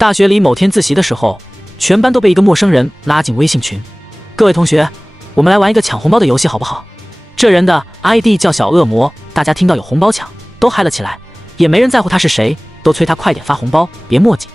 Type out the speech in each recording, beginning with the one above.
大学里某天自习的时候，全班都被一个陌生人拉进微信群。各位同学，我们来玩一个抢红包的游戏，好不好？这人的 ID 叫小恶魔，大家听到有红包抢，都嗨了起来，也没人在乎他是谁，都催他快点发红包，别墨迹。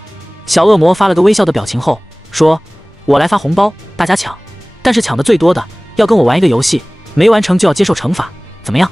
小恶魔发了个微笑的表情后说：“我来发红包，大家抢，但是抢的最多的要跟我玩一个游戏，没完成就要接受惩罚，怎么样？”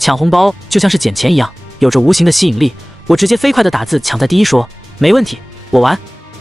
抢红包就像是捡钱一样，有着无形的吸引力。我直接飞快的打字抢在第一，说：“没问题，我玩，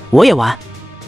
我也玩，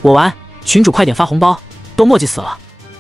我玩。”群主快点发红包，都墨迹死了。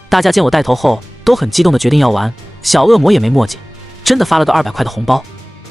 大家见我带头后都很激动的决定要玩。小恶魔也没墨迹，真的发了个二百块的红包。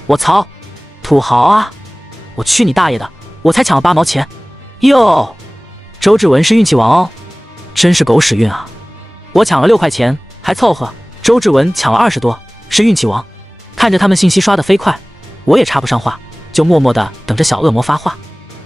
我操，土豪啊！我去你大爷的，我才抢了八毛钱。哟，周志文是运气王哦，真是狗屎运啊！我抢了六块钱，还凑合。周志文抢了二十多，是运气王。看着他们信息刷的飞快，我也插不上话，就默默的等着小恶魔发话。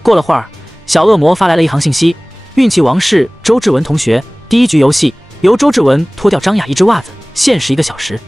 过了会儿，小恶魔发来了一行信息：运气王是周志文同学，第一局游戏由周志文脱掉张雅一只袜子，限时一个小时。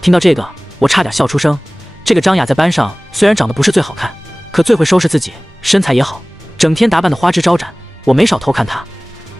听到这个，我差点笑出声。这个张雅在班上虽然长得不是最好看，可最会收拾自己，身材也好。整天打扮的花枝招展，我没少偷看她。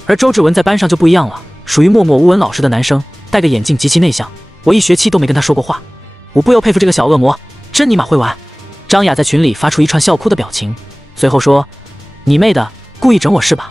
而周志文在班上就不一样了，属于默默无闻老实的男生，戴个眼镜极其内向。我一学期都没跟他说过话。我不由佩服这个小恶魔，真尼玛会玩。张雅在群里发出一串笑哭的表情，随后说：“你妹的，故意整我是吧？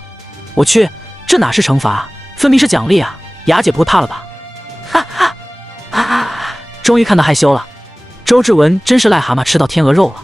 我去，这哪是惩罚，分明是奖励啊！雅姐不会怕了吧？”哈哈，啊！终于看到害羞了。周志文真是癞蛤蟆吃到天鹅肉了。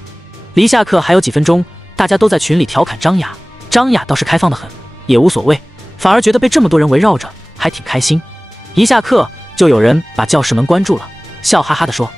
离下课还有几分钟。大家都在群里调侃张雅，张雅倒是开放的很，也无所谓，反而觉得被这么多人围绕着还挺开心。一下课就有人把教室门关住了，笑哈哈的说：“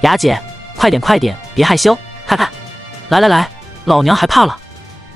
雅姐，快点快点，别害羞，哈哈。来来来，老娘还怕了。”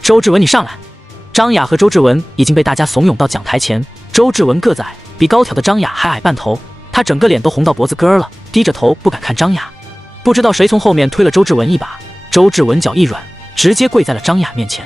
周志文你上来。张雅和周志文已经被大家怂恿到讲台前。周志文个子矮，比高挑的张雅还矮半头，他整个脸都红到脖子根儿了，低着头不敢看张雅。不知道谁从后面推了周志文一把，周志文脚一软。直接跪在了张雅面前，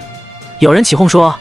有人起哄说：“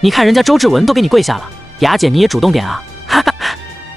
你看人家周志文都给你跪下了，雅姐你也主动点啊！”哈哈，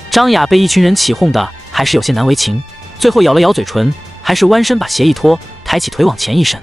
张雅被一群人起哄的还是有些难为情，最后咬了咬嘴唇，还是弯身把鞋一脱，抬起腿往前一伸：“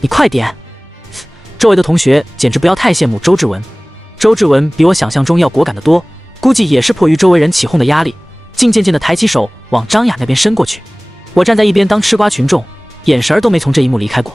你快点！”周围的同学简直不要太羡慕周志文，周志文比我想象中要果敢得多，估计也是迫于周围人起哄的压力，竟渐渐的抬起手往张雅那边伸过去。我站在一边当吃瓜群众，眼神都没从这一幕离开过。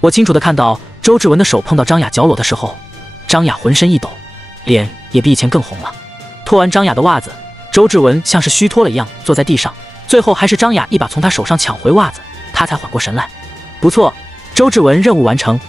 我清楚的看到周志文的手碰到张雅脚裸的时候，张雅浑身一抖，脸也比以前更红了。脱完张雅的袜子，周志文像是虚脱了一样坐在地上，最后还是张雅一把从他手上抢回袜子，他才缓过神来。不错，周志文任务完成。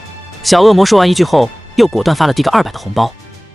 小恶魔说完一句后，又果断发了第个二百的红包，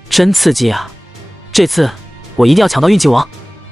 真刺激啊！这次我一定要抢到运气王。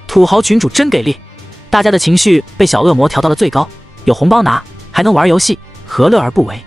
土豪群主真给力，大家的情绪被小恶魔调到了最高，有红包拿，还能玩游戏，何乐而不为？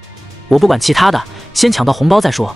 我不管其他的，先抢到红包再说。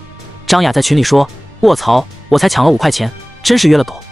张雅在群里说：“卧槽，我才抢了五块钱，真是约了狗。”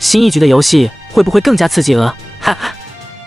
新一局的游戏会不会更加刺激？额，哈哈，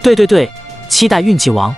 对对对，期待运气王。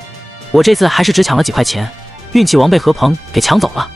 我这次还是只抢了几块钱，运气王被何鹏给抢走了。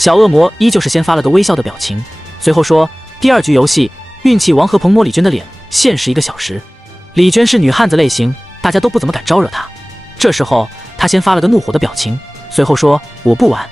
小恶魔依旧是先发了个微笑的表情，随后说：“第二局游戏，运气王何鹏摸李娟的脸，限时一个小时。”李娟是女汉子类型，大家都不怎么敢招惹她。这时候她先发了个怒火的表情，随后说：“我不玩。”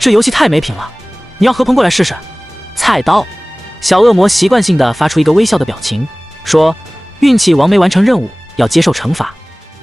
这游戏太没品了，你要何鹏过来试试？菜刀，小恶魔习惯性的发出一个微笑的表情，说：“运气王没完成任务，要接受惩罚。”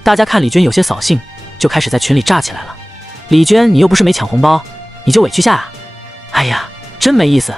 大家看李娟有些扫兴，就开始在群里炸起来了。李娟，你又不是没抢红包，你就委屈下啊！哎呀，真没意思，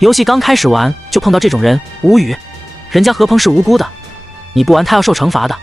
游戏刚开始玩就碰到这种人，无语。人家何鹏是无辜的，你不玩他要受惩罚的。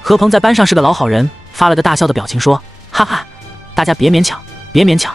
何鹏在班上是个老好人，发了个大笑的表情，说：“哈哈，大家别勉强，别勉强。”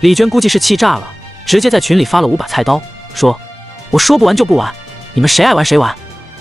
李娟估计是气炸了，直接在群里发了五把菜刀，说：“我说不玩就不玩，你们谁爱玩谁玩，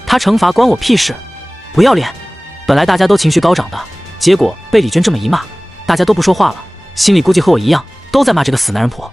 他惩罚关我屁事，不要脸！”本来大家都情绪高涨的，结果被李娟这么一骂，大家都不说话了，心里估计和我一样，都在骂这个死男人婆。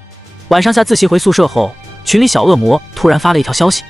晚上下自习回宿舍后，群里小恶魔突然发了一条消息：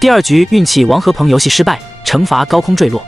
第二局运气王和鹏游戏失败，惩罚高空坠落。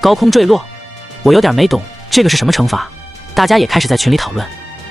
高空坠落，我有点没懂这个是什么惩罚，大家也开始在群里讨论，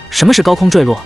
什么是高空坠落？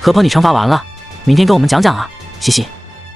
何鹏，你惩罚完了，明天跟我们讲讲啊，嘻嘻，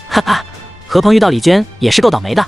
哈哈。何鹏遇到李娟也是够倒霉的，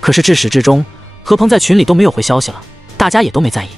可是至始至终，何鹏在群里都没有回消息了，大家也都没在意。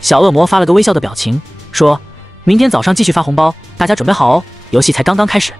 小恶魔发了个微笑的表情，说明天早上继续发红包，大家准备好哦，游戏才刚刚开始。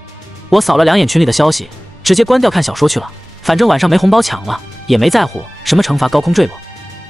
我扫了两眼群里的消息，直接关掉看小说去了。反正晚上没红包抢了，也没在乎什么惩罚高空坠落。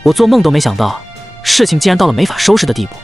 我做梦都没想到，事情竟然到了没法收拾的地步。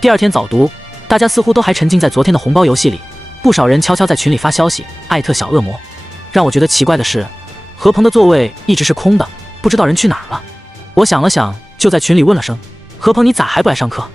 第二天早读，大家似乎都还沉浸在昨天的红包游戏里，不少人悄悄在群里发消息艾特小恶魔。让我觉得奇怪的是，何鹏的座位一直是空的，不知道人去哪儿了。我想了想，就在群里问了声：“何鹏，你咋还不来上课？”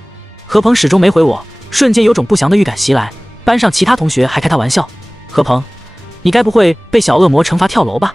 何鹏始终没回我，瞬间有种不祥的预感袭来。班上其他同学还开他玩笑：“何鹏，你该不会被小恶魔惩罚跳楼吧？”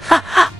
哈哈，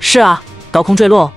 是啊，高空坠落。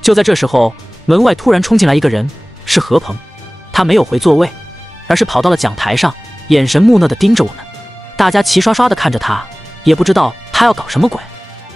就在这时候，门外突然冲进来一个人，是何鹏。他没有回座位，而是跑到了讲台上，眼神木讷地盯着我们。大家齐刷刷地看着他。也不知道他要搞什么鬼。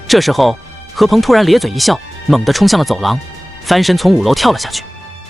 这时候，何鹏突然咧嘴一笑，猛地冲向了走廊，翻身从五楼跳了下去。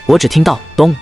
我只听到“咚”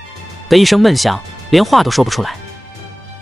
的一声闷响，连话都说不出来。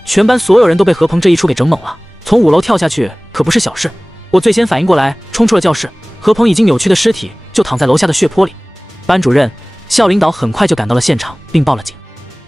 全班所有人都被何鹏这一出给整懵了。从五楼跳下去可不是小事。我最先反应过来，冲出了教室。何鹏已经扭曲的尸体就躺在楼下的血泊里。班主任、校领导很快就赶到了现场，并报了警。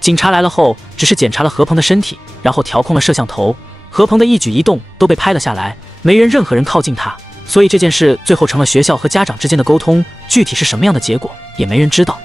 警察来了后，只是检查了何鹏的身体，然后调控了摄像头。何鹏的一举一动都被拍了下来。没人任何人靠近他，所以这件事最后成了学校和家长之间的沟通。具体是什么样的结果，也没人知道。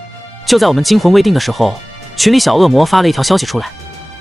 就在我们惊魂未定的时候，群里小恶魔发了一条消息出来：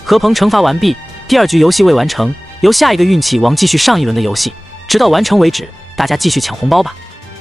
何鹏惩罚完毕，第二局游戏未完成，由下一个运气王继续上一轮的游戏，直到完成为止。大家继续抢红包吧。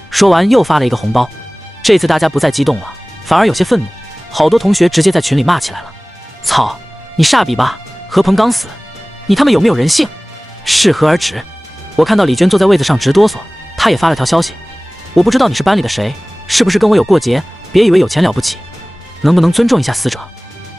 说完又发了一个红包。这次大家不再激动了，反而有些愤怒，好多同学直接在群里骂起来了：“操，你煞笔吧？何鹏刚死，你他妈有没有人性？适可而止。”我看到李娟坐在位子上直哆嗦，她也发了条消息：“我不知道你是班里的谁，是不是跟我有过节？别以为有钱了不起，能不能尊重一下死者？”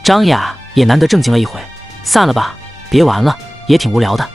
张雅也难得正经了一回，散了吧，别玩了，也挺无聊的。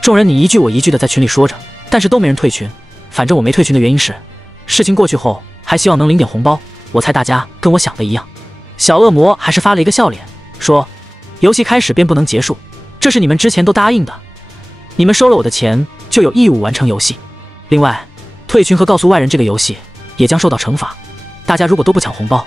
众人你一句我一句的在群里说着，但是都没人退群。反正我没退群的原因是，事情过去后还希望能领点红包。我猜大家跟我想的一样。小恶魔还是发了一个笑脸，说：“游戏开始便不能结束，这是你们之前都答应的，你们收了我的钱。”就有义务完成游戏。另外，退群和告诉外人这个游戏也将受到惩罚。大家如果都不抢红包，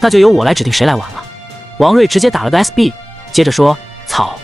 那就由我来指定谁来玩了。王瑞直接打了个 SB，接着说：“草，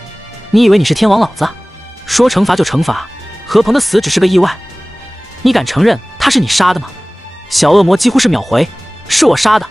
你以为你是天王老子？说惩罚就惩罚。何鹏的死只是个意外，你敢承认他是你杀的吗？”小恶魔几乎是秒回：“是我杀的。”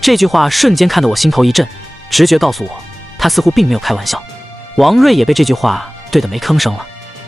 这句话瞬间看得我心头一震，直觉告诉我，他似乎并没有开玩笑。王瑞也被这句话对得没吭声了。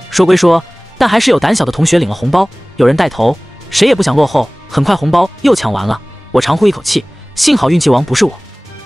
说归说。但还是有胆小的同学领了红包，有人带头，谁也不想落后。很快红包又抢完了，我长呼一口气，幸好运气王不是我，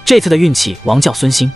这次的运气王叫孙兴。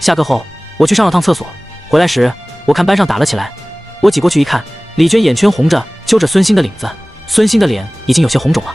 下课后，我去上了趟厕所，回来时我看班上打了起来，我挤过去一看，李娟眼圈红着揪着孙兴的领子，孙兴的脸已经有些红肿了。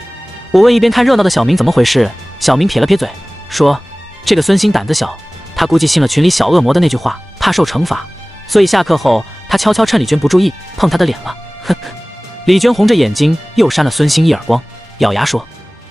我问一边看热闹的小明怎么回事，小明撇了撇嘴，说这个孙兴胆子小，他估计信了群里小恶魔的那句话，怕受惩罚，所以下课后。他悄悄趁李娟不注意碰她的脸了，哼！李娟红着眼睛又扇了孙兴一耳光，咬牙说：“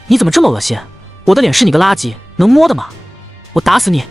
你怎么这么恶心？我的脸是你个垃圾能摸的吗？我打死你！”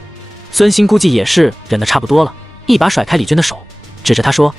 孙兴估计也是忍得差不多了，一把甩开李娟的手，指着她说：“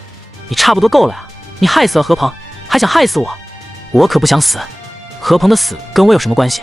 你差不多够了啊！你害死了何鹏，还想害死我？我可不想死！何鹏的死跟我有什么关系？”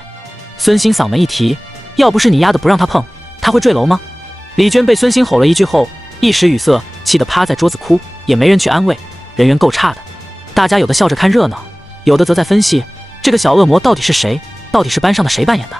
孙兴嗓门一提：“要不是你丫的不让他碰，他会坠楼吗？”李娟被孙兴吼了一句后，一时语塞，气得趴在桌子哭。也没人去安慰，人缘够差的。大家有的笑着看热闹，有的则在分析这个小恶魔到底是谁，到底是班上的谁扮演的。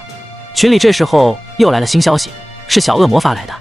群里这时候又来了新消息，是小恶魔发来的。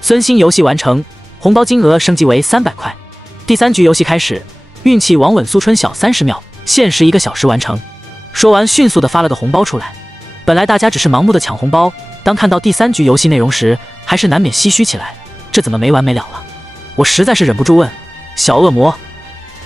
孙兴游戏完成，红包金额升级为三百块。第三局游戏开始，运气王稳苏春晓三十秒，限时一个小时完成。说完，迅速的发了个红包出来。本来大家只是盲目的抢红包，当看到第三局游戏内容时，还是难免唏嘘起来，这怎么没完没了了？我实在是忍不住问。小恶魔，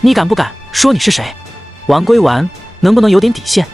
你敢不敢说你是谁？玩归玩，能不能有点底线？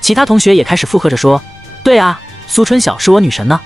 其他同学也开始附和着说：“对啊，苏春晓是我女神呢，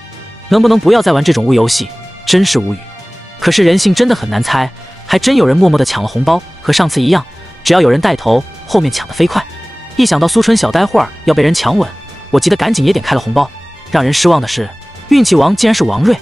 能不能不要再玩这种污游戏？真是无语。”可是人性真的很难猜，还真有人默默的抢了红包，和上次一样，只要有人带头，后面抢的飞快。一想到苏春晓待会儿要被人强吻，我急得赶紧也点开了红包。让人失望的是，运气王竟然是王瑞。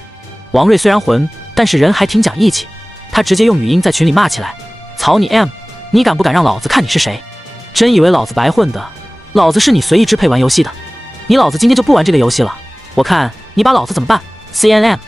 王瑞虽然混，但是人还挺讲义气。他直接用语音在群里骂起来：“草你 M，你敢不敢让老子看你是谁？真以为老子白混的？老子是你随意支配玩游戏的？你老子今天就不玩这个游戏了！我看你把老子怎么办？C N M，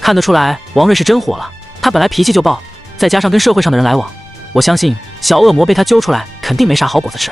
看得出来王瑞是真火了。他本来脾气就暴，再加上跟社会上的人来往，我相信小恶魔被他揪出来，肯定没啥好果子吃。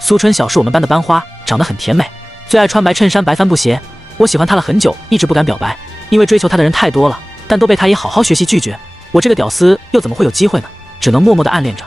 苏春晓是我们班的班花，长得很甜美，最爱穿白衬衫、白帆布鞋。我喜欢她了很久，一直不敢表白，因为追求她的人太多了，但都被她以好好学习拒绝。我这个屌丝又怎么会有机会呢？只能默默的暗恋着。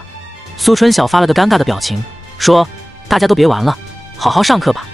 苏春晓发了个尴尬的表情，说：“大家都别玩了，好好上课吧。”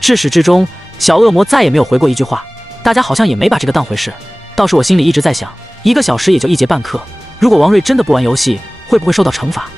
至始至终，小恶魔再也没有回过一句话。大家好像也没把这个当回事。倒是我心里一直在想，一个小时也就一节半课，如果王瑞真的不玩游戏，会不会受到惩罚？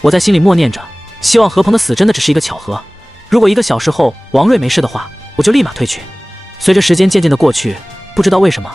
我在心里默念着，希望何鹏的死真的只是一个巧合。如果一个小时后王瑞没事的话，我就立马退群。随着时间渐渐的过去，不知道为什么，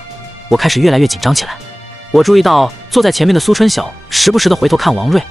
我开始越来越紧张起来。我注意到坐在前面的苏春晓时不时的回头看王瑞，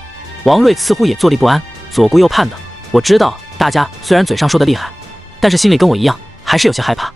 王瑞似乎也坐立不安，左顾右盼的。我知道大家虽然嘴上说的厉害，但是心里跟我一样，还是有些害怕。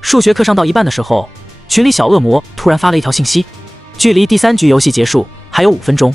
数学课上到一半的时候。群里小恶魔突然发了一条信息，距离第三局游戏结束还有五分钟。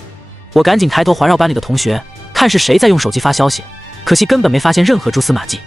我赶紧抬头环绕班里的同学，看是谁在用手机发消息。可惜根本没发现任何蛛丝马迹，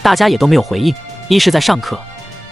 大家也都没有回应。一是在上课，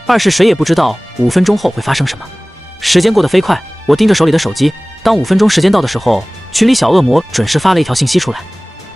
二是谁也不知道五分钟后会发生什么。时间过得飞快，我盯着手里的手机。当五分钟时间到的时候，群里小恶魔准时发了一条信息出来：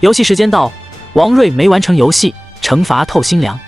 游戏时间到，王瑞没完成游戏，惩罚透心凉。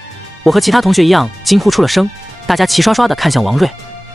我和其他同学一样惊呼出了声，大家齐刷刷的看向王瑞。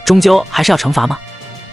终究还是要惩罚吗？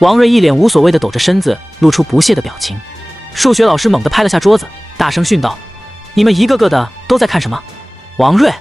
王瑞一脸无所谓的抖着身子，露出不屑的表情。数学老师猛地拍了下桌子，大声训道：“你们一个个的都在看什么？王瑞，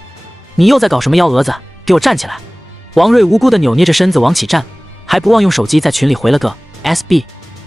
你又在搞什么幺蛾子？给我站起来！”王瑞无辜的扭捏着身子往起站，还不忘用手机在群里回了个 SB。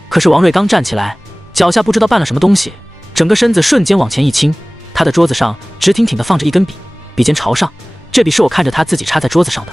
可是王瑞刚站起来，脚下不知道绊了什么东西，整个身子瞬间往前一倾，他的桌子上直挺挺的放着一根笔，笔尖朝上。这笔是我看着他自己插在桌子上的。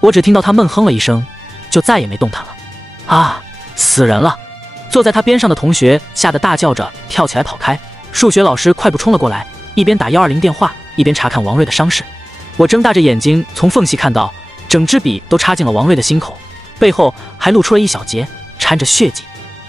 我只听到他闷哼了一声。就再也没动弹了，啊！死人了！坐在他边上的同学吓得大叫着跳起来跑开。数学老师快步冲了过来，一边打幺二零电话，一边查看王瑞的伤势。我睁大着眼睛从缝隙看到，整支笔都插进了王瑞的心口，背后还露出了一小截，掺着血迹。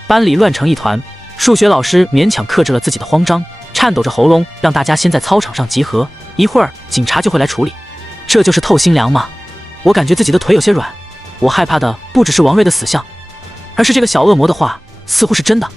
班里乱成一团，数学老师勉强克制了自己的慌张，颤抖着喉咙让大家先在操场上集合，一会儿警察就会来处理。这就是透心凉吗？我感觉自己的腿有些软。我害怕的不只是王瑞的死相，而是这个小恶魔的话似乎是真的。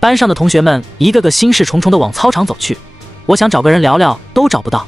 班上的同学们一个个心事重重的往操场走去，我想找个人聊聊都找不到。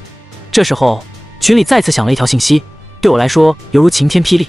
这时候群里再次响了一条信息，对我来说犹如晴天霹雳。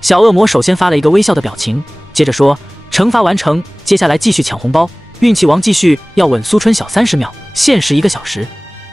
小恶魔首先发了一个微笑的表情，接着说：“惩罚完成，接下来继续抢红包。运气王继续要吻苏春晓三十秒，限时一个小时。”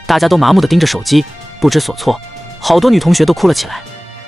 大家都麻木的盯着手机，不知所措。好多女同学都哭了起来。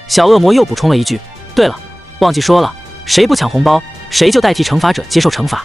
小恶魔又补充了一句：“对了。”忘记说了，谁不抢红包，谁就代替惩罚者接受惩罚。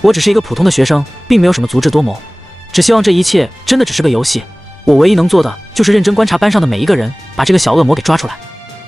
我只是一个普通的学生，并没有什么足智多谋，只希望这一切真的只是个游戏。我唯一能做的就是认真观察班上的每一个人，把这个小恶魔给抓出来。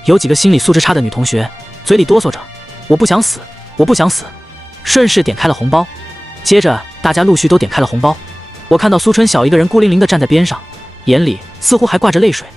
有几个心理素质差的女同学嘴里哆嗦着：“我不想死，我不想死。”顺势点开了红包，接着大家陆续都点开了红包。我看到苏春晓一个人孤零零地站在边上，眼里似乎还挂着泪水。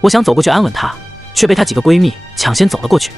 我想走过去安稳她，却被她几个闺蜜抢先走了过去。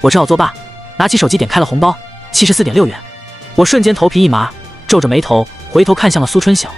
我只好作罢，拿起手机点开了红包，七十四点六元。我瞬间头皮一麻，皱着眉头回头看向了苏春晓，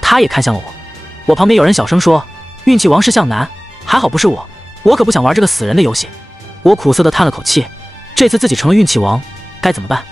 她也看向了我。我旁边有人小声说：“运气王是向南，还好不是我，我可不想玩这个死人的游戏。”我苦涩的叹了口气，这次自己成了运气王，该怎么办？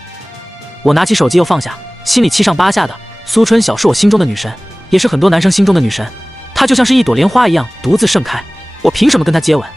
我拿起手机又放下，心里七上八下的。苏春晓是我心中的女神，也是很多男生心中的女神，她就像是一朵莲花一样独自盛开，我凭什么跟她接吻？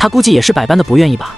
他估计也是百般的不愿意吧。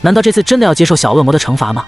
难道这次真的要接受小恶魔的惩罚吗？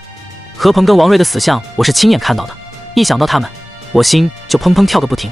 何鹏跟王瑞的死相我是亲眼看到的，一想到他们，我心就砰砰跳个不停。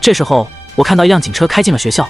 这时候，我看到一辆警车开进了学校，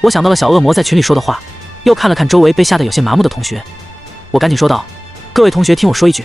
我想到了小恶魔在群里说的话，又看了看周围被吓得有些麻木的同学，我赶紧说道：“各位同学，听我说一句，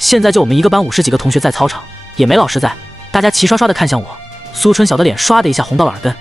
现在就我们一个班五十几个同学在操场，也没老师在，大家齐刷刷的看向我。”苏春晓的脸唰的一下红到了耳根，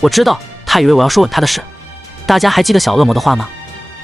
我知道他以为我要说吻他的事。大家还记得小恶魔的话吗？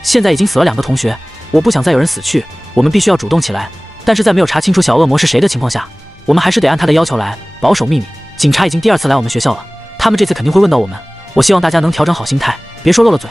现在已经死了两个同学。我不想再有人死去，我们必须要主动起来。但是在没有查清楚小恶魔是谁的情况下，我们还是得按他的要求来，保守秘密。警察已经第二次来我们学校了，他们这次肯定会问到我们。我希望大家能调整好心态，别说漏了嘴。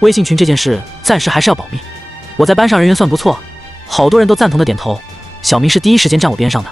微信群这件事暂时还是要保密。我在班上人缘算不错，好多人都赞同的点头。小明是第一时间站我边上的，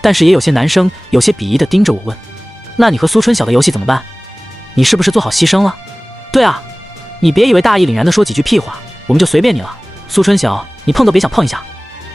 但是也有些男生有些鄙夷的盯着我问：“那你和苏春晓的游戏怎么办？你是不是做好牺牲了？”对啊，你别以为大义凛然的说几句屁话，我们就随便你了。苏春晓，你碰都别想碰一下。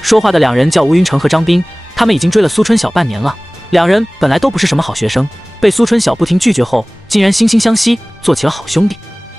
说话的两人叫吴云成和张斌，他们已经追了苏春晓半年了，两人本来都不是什么好学生，被苏春晓不停拒绝后，竟然惺惺相惜，做起了好兄弟。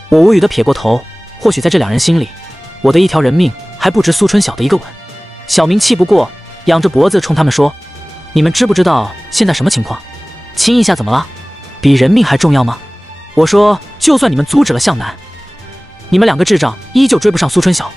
我无语的撇过头，或许在这两人心里，我的一条人命还不值苏春晓的一个吻。小明气不过，仰着脖子冲他们说：“你们知不知道现在什么情况？亲一下怎么了？比人命还重要吗？”我说：“就算你们阻止了向南，你们两个智障依旧追不上苏春晓。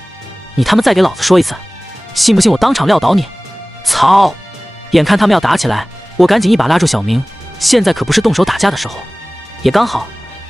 你他妈再给老子说一次，信不信我当场撂倒你？”操！眼看他们要打起来。我赶紧一把拉住小明，现在可不是动手打架的时候。也刚好，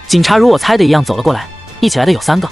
警察如我猜的一样走了过来，一起来的有三个。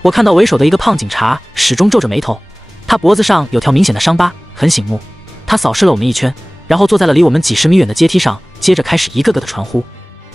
我看到为首的一个胖警察始终皱着眉头，他脖子上有条明显的伤疤，很醒目。他扫视了我们一圈，然后坐在了离我们几十米远的阶梯上，接着开始一个个的传呼。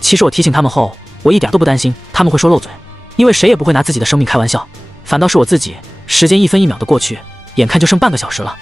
其实我提醒他们后，我一点都不担心他们会说漏嘴，因为谁也不会拿自己的生命开玩笑。反倒是我自己，时间一分一秒的过去，眼看就剩半个小时了，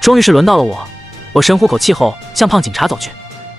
终于是轮到了我。我深呼口气后，向胖警察走去。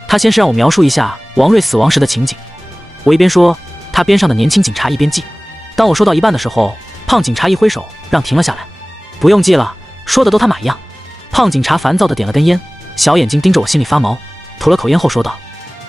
他先是让我描述一下王瑞死亡时的情景。我一边说，他边上的年轻警察一边记。当我说到一半的时候，胖警察一挥手让停了下来。不用记了，说的都他妈一样。胖警察烦躁的点了根烟，小眼睛盯着我，心里发毛。吐了口烟后说道：“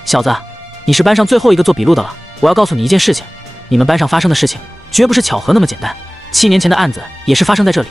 小子，你是班上最后一个做笔录的了。我要告诉你一件事情，你们班上发生的事情绝不是巧合那么简单。七年前的案子也是发生在这里。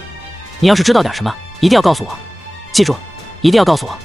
你要是知道点什么，一定要告诉我。记住。”一定要告诉我，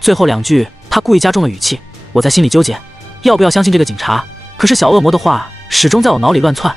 最后两句他故意加重了语气，我在心里纠结，要不要相信这个警察？可是小恶魔的话始终在我脑里乱窜，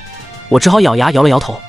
我只好咬牙摇了摇头。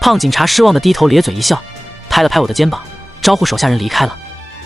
胖警察失望的低头咧嘴一笑，拍了拍我的肩膀，招呼手下人离开了。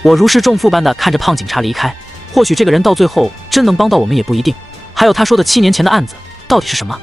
我如释重负般的看着胖警察离开，或许这个人到最后真能帮到我们也不一定。还有他说的七年前的案子到底是什么？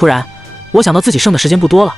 突然，我想到自己剩的时间不多了，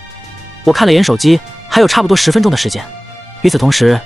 我看了眼手机，还有差不多十分钟的时间。与此同时。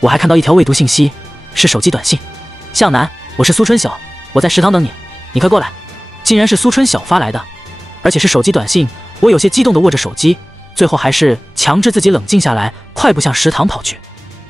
我还看到一条未读信息，是手机短信。向南，我是苏春晓，我在食堂等你，你快过来。竟然是苏春晓发来的，而且是手机短信。我有些激动地握着手机，最后还是强制自己冷静下来，快步向食堂跑去。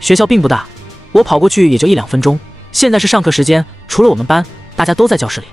学校并不大，我跑过去也就一两分钟。现在是上课时间，除了我们班，大家都在教室里。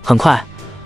很快，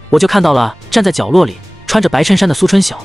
我就看到了站在角落里穿着白衬衫的苏春晓。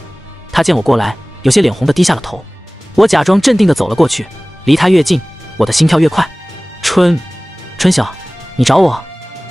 他见我过来，有些脸红的低下了头。我假装镇定地走了过去，离他越近。我的心跳越快，春，春晓，你找我？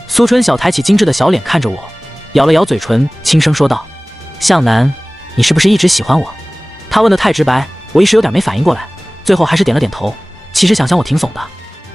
苏春晓抬起精致的小脸看着我，咬了咬嘴唇，轻声说道：“向南，你是不是一直喜欢我？”他问的太直白，我一时有点没反应过来，最后还是点了点头。其实想想我挺怂的。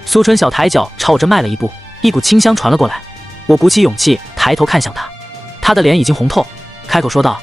苏春晓抬脚朝我这迈了一步，一股清香传了过来。我鼓起勇气抬头看向他，他的脸已经红透，开口说道：“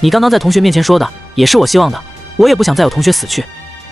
你刚刚在同学面前说的，也是我希望的。我也不想再有同学死去。”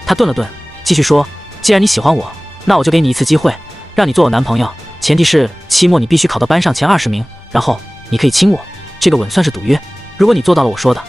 他顿了顿，继续说。既然你喜欢我，那我就给你一次机会，让你做我男朋友。前提是期末你必须考到班上前二十名，然后你可以亲我。这个吻算是赌约。如果你做到了我说的，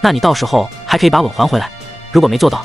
那你到时候还可以把吻还回来。如果没做到，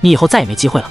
你以后再也没机会了。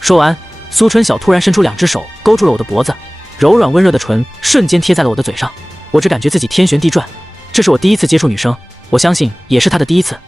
说完，苏春晓突然伸出两只手勾住了我的脖子，柔软温热的唇瞬间贴在了我的嘴上。我只感觉自己天旋地转。这是我第一次接触女生，我相信也是她的第一次。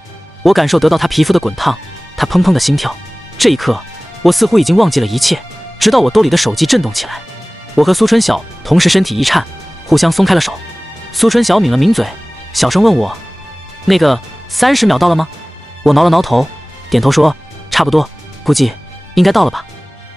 我感受得到她皮肤的滚烫，她砰砰的心跳。这一刻。我似乎已经忘记了一切，直到我兜里的手机震动起来。我和苏春晓同时身体一颤，互相松开了手。苏春晓抿了抿嘴，小声问我：“那个三十秒到了吗？”我挠了挠头，点头说：“差不多，估计应该到了吧。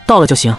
到了就行。”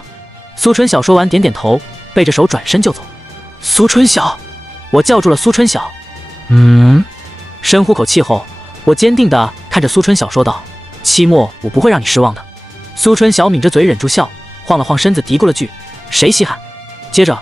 苏春晓说完点点头，背着手转身就走。苏春晓，我叫住了苏春晓。嗯，深呼口气后，我坚定地看着苏春晓说道：“期末我不会让你失望的。”苏春晓抿着嘴忍住笑，晃了晃身子，嘀咕了句：“谁稀罕？”接着，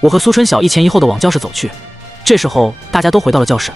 我和苏春晓一前一后的往教室走去。这时候，大家都回到了教室。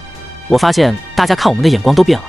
我发现大家看我们的眼光都变了，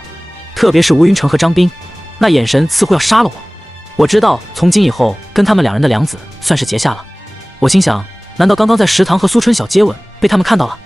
特别是吴云成和张斌，那眼神似乎要杀了我。我知道，从今以后跟他们两人的梁子算是结下了。我心想：难道刚刚在食堂和苏春晓接吻被他们看到了？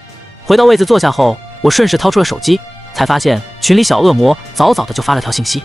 回到位子坐下后，我顺势掏出了手机，才发现群里小恶魔早早的就发了条信息：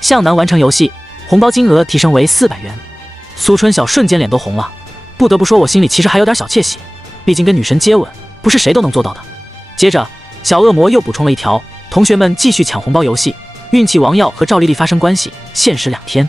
向南完成游戏。红包金额提升为四百元，苏春晓瞬间脸都红了。不得不说，我心里其实还有点小窃喜，毕竟跟女神接吻不是谁都能做到的。接着，小恶魔又补充了一条：同学们继续抢红包游戏，运气王要和赵丽丽发生关系，限时两天。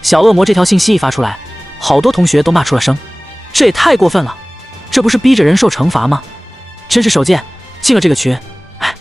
小恶魔这条信息一发出来，好多同学都骂出了声，这也太过分了，这不是逼着人受惩罚吗？真是手贱，进了这个群，哎，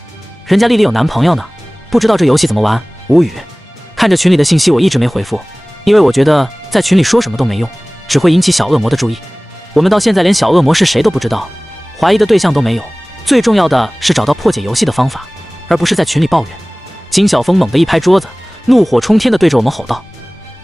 人家丽丽有男朋友呢，不知道这游戏怎么玩，无语。看着群里的信息，我一直没回复，因为我觉得在群里说什么都没用，只会引起小恶魔的注意。我们到现在连小恶魔是谁都不知道，怀疑的对象都没有。最重要的是找到破解游戏的方法，而不是在群里抱怨。金小峰猛地一拍桌子，怒火冲天地对着我们吼道：“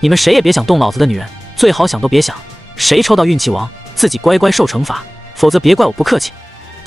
你们谁也别想动老子的女人，最好想都别想！谁抽到运气王，自己乖乖受惩罚，否则别怪我不客气。”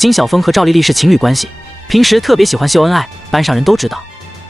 金小峰和赵丽丽是情侣关系，平时特别喜欢秀恩爱，班上人都知道。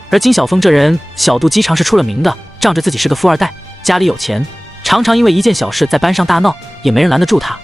而金小峰这人小肚鸡肠是出了名的，仗着自己是个富二代，家里有钱，常常因为一件小事在班上大闹，也没人拦得住他。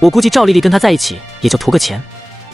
我估计赵丽丽跟他在一起也就图个钱。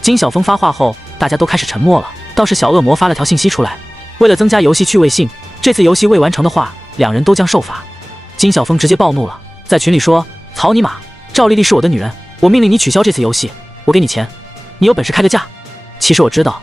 金小峰发话后，大家都开始沉默了。倒是小恶魔发了条信息出来，为了增加游戏趣味性，这次游戏未完成的话，两人都将受罚。金小峰直接暴怒了，在群里说：“草你妈！赵丽丽是我的女人，我命令你取消这次游戏，我给你钱，你有本事开个价。”其实我知道，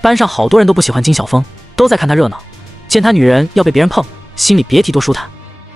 班上好多人都不喜欢金小峰，都在看他热闹，见他女人要被别人碰，心里别提多舒坦。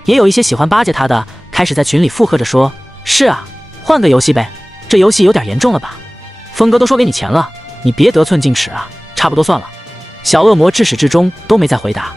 也有一些喜欢巴结他的，开始在群里附和着说：“是啊，换个游戏呗，这游戏有点严重了吧？”峰哥都说给你钱了，你别得寸进尺啊！差不多算了。小恶魔至始至终都没再回答。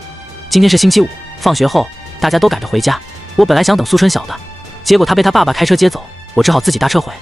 今天是星期五，放学后大家都赶着回家。我本来想等苏春晓的，结果他被他爸爸开车接走，我只好自己搭车回。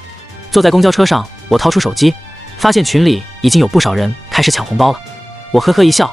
坐在公交车上，我掏出手机，发现群里已经有不少人开始抢红包了。我呵呵一笑，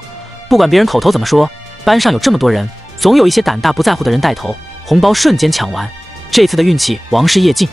不管别人口头怎么说，班上有这么多人，总有一些胆大不在乎的人带头，红包瞬间抢完。这次的运气王是叶静，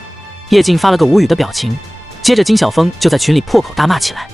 叶静发了个无语的表情。接着，金小峰就在群里破口大骂起来。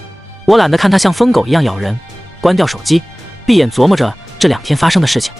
我懒得看他像疯狗一样咬人，关掉手机，闭眼琢磨着这两天发生的事情。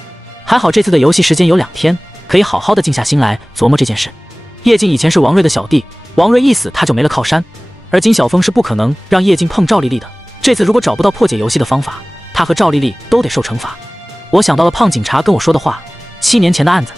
还好这次的游戏时间有两天，可以好好的静下心来琢磨这件事。叶静以前是王瑞的小弟，王瑞一死他就没了靠山，而金小峰是不可能让叶静碰赵丽丽的。这次如果找不到破解游戏的方法，他和赵丽丽都得受惩罚。我想到了胖警察跟我说的话：七年前的案子，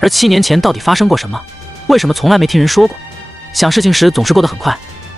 而七年前到底发生过什么？为什么从来没听人说过？想事情时总是过得很快。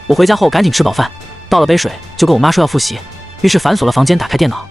我回家后赶紧吃饱饭，倒了杯水，就跟我妈说要复习。于是反锁了房间，打开电脑。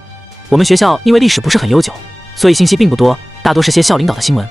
我们学校因为历史不是很悠久，所以信息并不多，大多是些校领导的新闻。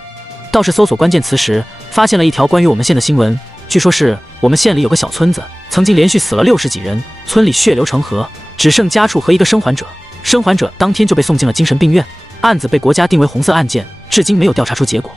倒是搜索关键词时，发现了一条关于我们县的新闻。据说是我们县里有个小村子，曾经连续死了六十几人，村里血流成河，只剩家畜和一个生还者。生还者当天就被送进了精神病院，案子被国家定为红色案件，至今没有调查出结果。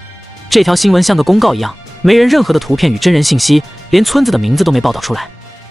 这条新闻像个公告一样，没人任何的图片与真人信息，连村子的名字都没报道出来。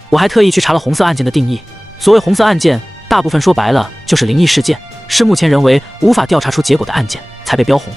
我还特意去查了红色案件的定义。所谓红色案件，大部分说白了就是灵异事件，是目前人为无法调查出结果的案件才被标红。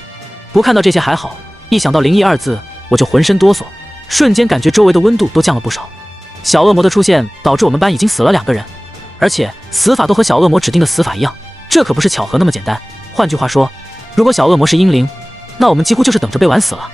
不看到这些还好，一想到灵异二字，我就浑身哆嗦，瞬间感觉周围的温度都降了不少。小恶魔的出现导致我们班已经死了两个人，而且死法都和小恶魔指定的死法一样，这可不是巧合那么简单。换句话说，如果小恶魔是阴灵，那我们几乎就是等着被玩死了。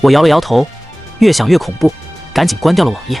我摇了摇头，越想越恐怖，赶紧关掉了网页。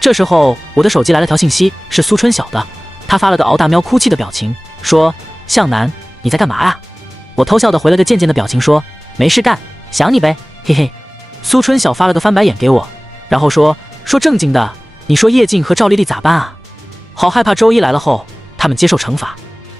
这时候，我的手机来了条信息，是苏春晓的。他发了个敖大喵哭泣的表情，说：“向南，你在干嘛呀？”我偷笑的回了个贱贱的表情，说：“没事干，想你呗，嘿嘿。”苏春晓发了个翻白眼给我，然后说：“说正经的，你说叶静和赵丽丽咋办啊？好害怕周一来了后他们接受惩罚。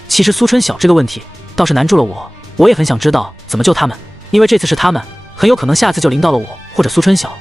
其实苏春晓这个问题倒是难住了我，我也很想知道怎么救他们，因为这次是他们，很有可能下次就临到了我或者苏春晓。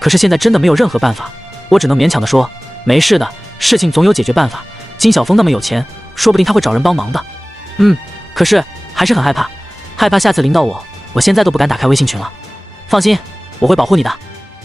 可是现在真的没有任何办法。”我只能勉强的说，没事的，事情总有解决办法。金小峰那么有钱，说不定他会找人帮忙的。嗯，可是还是很害怕，害怕下次临到我，我现在都不敢打开微信群了。放心，我会保护你的。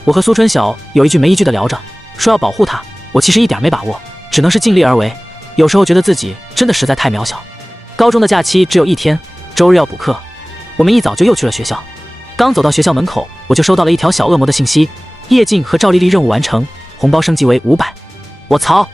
我和苏春晓有一句没一句的聊着，说要保护他，我其实一点没把握，只能是尽力而为。有时候觉得自己真的实在太渺小。高中的假期只有一天，周日要补课，我们一早就又去了学校。刚走到学校门口，我就收到了一条小恶魔的信息：叶静和赵丽丽任务完成。红包升级为五百，我操！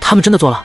他们真的做了？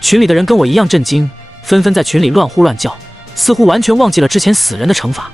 群里的人跟我一样震惊，纷纷在群里乱呼乱叫，似乎完全忘记了之前死人的惩罚。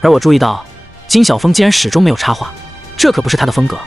而我注意到，金小峰竟然始终没有插话，这可不是他的风格。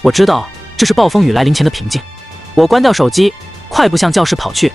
我知道这是暴风雨来临前的平静。我关掉手机，快步向教室跑去。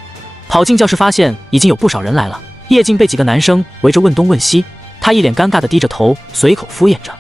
跑进教室，发现已经有不少人来了。叶静被几个男生围着问东问西，他一脸尴尬的低着头，随口敷衍着。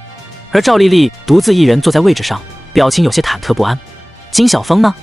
而赵丽丽独自一人坐在位置上，表情有些忐忑不安。金小峰呢？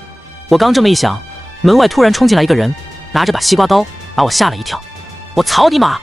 我刚这么一想，门外突然冲进来一个人，拿着把西瓜刀，把我吓了一跳。我操你妈！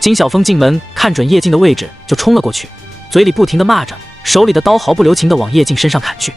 金小峰进门，看准叶静的位置就冲了过去，嘴里不停的骂着，手里的刀毫不留情的往叶静身上砍去。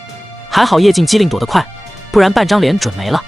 还好叶静机灵躲得快，不然半张脸准没了。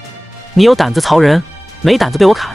你有胆子曹人，没胆子被我砍。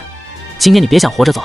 今天你别想活着走。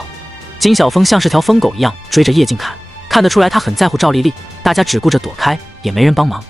金小峰像是条疯狗一样追着叶静砍，看得出来他很在乎赵丽丽，大家只顾着躲开，也没人帮忙。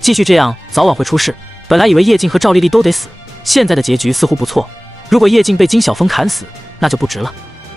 继续这样，早晚会出事。本来以为叶静和赵丽丽都得死，现在的结局似乎不错。如果叶静被金小峰砍死，那就不值了。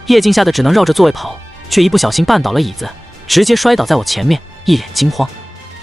叶静吓得只能绕着座位跑，却一不小心绊倒了椅子，直接摔倒在我前面，一脸惊慌。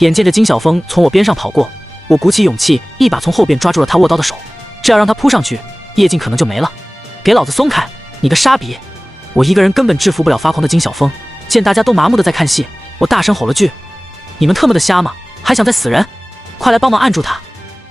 眼见着金小峰从我边上跑过，我鼓起勇气，一把从后边抓住了他握刀的手，这要让他扑上去，叶静可能就没了。给老子松开！你个傻逼！我一个人根本制服不了发狂的金小峰。见大家都麻木的在看戏，我大声吼了句：“你们特么的瞎吗？还想再死人？快来帮忙按住他！”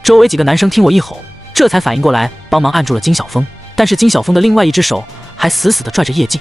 周围几个男生听我一吼。这才反应过来，帮忙按住了金小峰。但是金小峰的另外一只手还死死地拽着叶静，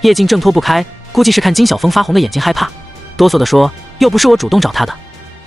叶静挣脱不开，估计是看金小峰发红的眼睛害怕，哆嗦地说：“又不是我主动找他的。”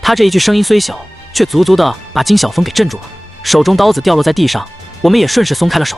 他这一句声音虽小，却足足的把金小峰给镇住了，手中刀子掉落在地上，我们也顺势松开了手。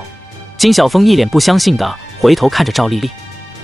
金小峰一脸不相信的回头看着赵丽丽，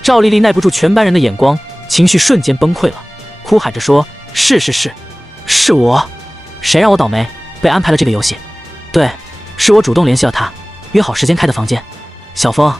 赵丽丽耐不住全班人的眼光，情绪瞬间崩溃了，哭喊着说：“是是是，是我，谁让我倒霉，被安排了这个游戏？对。”是我主动联系了他，约好时间开的房间。小峰，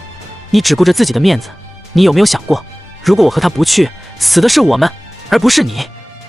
你只顾着自己的面子，你有没有想过，如果我和他不去，死的是我们，而不是你？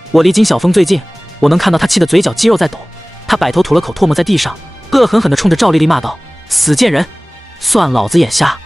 我离金小峰最近，我能看到他气得嘴角肌肉在抖。他摆头吐了口唾沫在地上，恶狠狠地冲着赵丽丽骂道：“死贱人，算老子眼瞎！”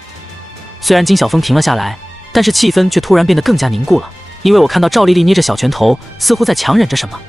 虽然金小峰停了下来，但是气氛却突然变得更加凝固了，因为我看到赵丽丽捏着小拳头，似乎在强忍着什么，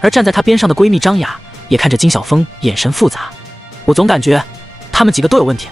而站在她边上的闺蜜张雅也看着金小峰，眼神复杂。我总感觉他们几个都有问题。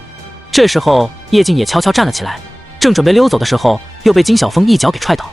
这时候，叶静也悄悄站了起来，正准备溜走的时候，又被金小峰一脚给踹倒。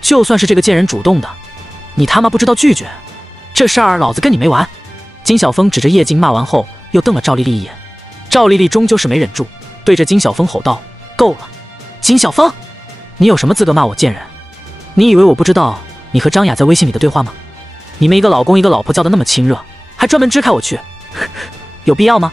就算是这个贱人主动的，你他妈不知道拒绝，这事儿老子跟你没完！金小峰指着叶静骂完后，又瞪了赵丽丽一眼。赵丽丽终究是没忍住，对着金小峰吼道：“够了！金小峰，你有什么资格骂我贱人？你以为我不知道你和张雅在微信里的对话吗？你们一个老公一个老婆叫的那么亲热，还专门支开我去。”有必要吗？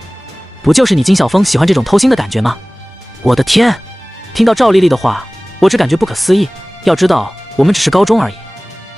不就是你金小峰喜欢这种偷腥的感觉吗？我的天！听到赵丽丽的话，我只感觉不可思议。要知道，我们只是高中而已。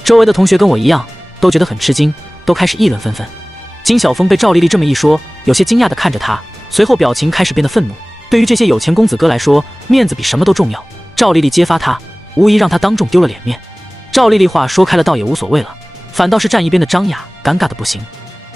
周围的同学跟我一样，都觉得很吃惊，都开始议论纷纷。金小峰被赵丽丽这么一说，有些惊讶地看着她，随后表情开始变得愤怒。对于这些有钱公子哥来说，面子比什么都重要。赵丽丽揭发他，无疑让他当众丢了脸面。赵丽丽话说开了，倒也无所谓了，反倒是站一边的张雅尴尬的不行。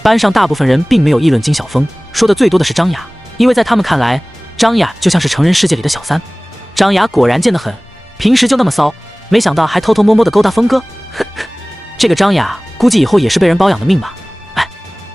班上大部分人并没有议论金小峰，说的最多的是张雅，因为在他们看来，张雅就像是成人世界里的小三。张雅果然贱得很，平时就那么骚，没想到还偷偷摸摸的勾搭峰哥。这个张雅估计以后也是被人包养的命吧？哎，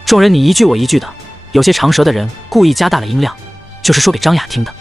众人你一句我一句的，有些长舌的人故意加大了音量，就是说给张雅听的。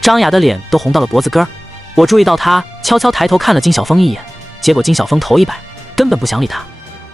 张雅的脸都红到了脖子根儿，我注意到她悄悄抬头看了金小峰一眼，结果金小峰头一摆，根本不想理她。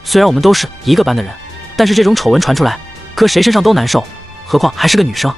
虽然我们都是一个班的人。但是这种丑闻传出来，搁谁身上都难受，何况还是个女生。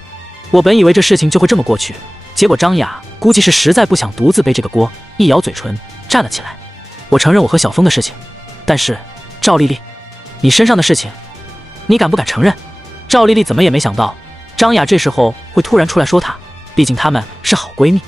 我本以为这事情就会这么过去，结果张雅估计是实在不想独自背这个锅，一咬嘴唇站了起来。我承认我和小峰的事情，但是赵丽丽，你身上的事情，你敢不敢承认？赵丽丽怎么也没想到张雅这时候会突然出来说她，毕竟她们是好闺蜜。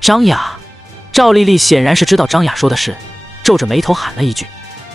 张雅，赵丽丽显然是知道张雅说的是，皱着眉头喊了一句。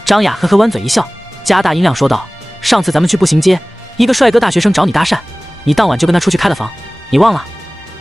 张雅呵呵弯嘴一笑，加大音量说道。上次咱们去步行街，一个帅哥大学生找你搭讪，你当晚就跟他出去开了房，你忘了？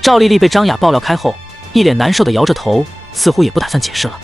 赵丽丽被张雅爆料开后，一脸难受的摇着头，似乎也不打算解释了。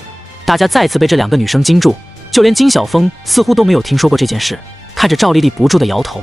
大家再次被这两个女生惊住，就连金小峰似乎都没有听说过这件事，看着赵丽丽不住的摇头。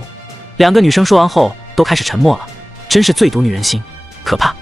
两个女生说完后，都开始沉默了。真是最毒女人心，可怕。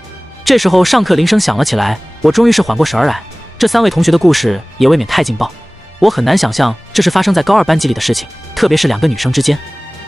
这时候上课铃声响了起来，我终于是缓过神儿来。这三位同学的故事也未免太劲爆。我很难想象这是发生在高二班级里的事情，特别是两个女生之间。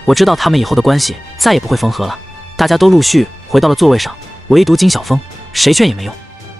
我知道他们以后的关系再也不会缝合了。大家都陆续回到了座位上，唯独金小峰，谁劝也没用。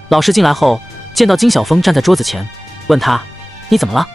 老师进来后，见到金小峰站在桌子前，问他：“你怎么了？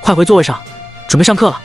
快回座位上，准备上课了。”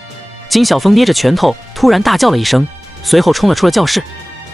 金小峰捏着拳头，突然大叫了一声，随后冲了出了教室。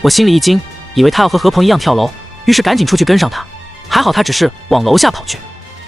我心里一惊，以为他要和何鹏一样跳楼，于是赶紧出去跟上他。还好他只是往楼下跑去。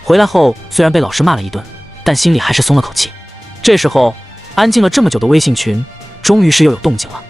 回来后，虽然被老师骂了一顿。但心里还是松了口气。这时候，安静了这么久的微信群，终于是又有动静了。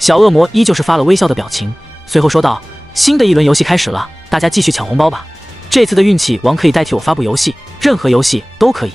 小恶魔依旧是发了微笑的表情，随后说道：“新的一轮游戏开始了，大家继续抢红包吧。这次的运气王可以代替我发布游戏，任何游戏都可以。”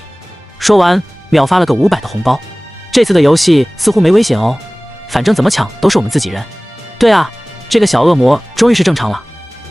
说完，秒发了个五百的红包。这次的游戏似乎没危险哦，反正怎么抢都是我们自己人。对啊，这个小恶魔终于是正常了。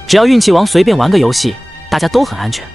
只要运气王随便玩个游戏，大家都很安全。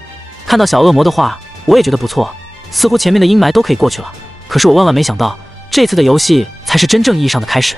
看到小恶魔的话，我也觉得不错。似乎前面的阴霾都可以过去了，可是我万万没想到，这次的游戏才是真正意义上的开始。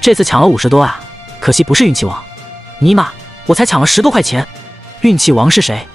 这次抢了五十多啊，可惜不是运气王。尼玛，我才抢了十多块钱！运气王是谁？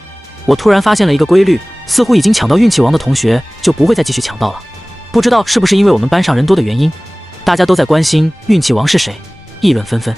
我突然发现了一个规律，似乎已经抢到运气王的同学就不会再继续抢到了。不知道是不是因为我们班上人多的原因，大家都在关心运气王是谁，议论纷纷。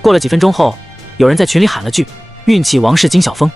过了几分钟后，有人在群里喊了句：“运气王是金小峰。”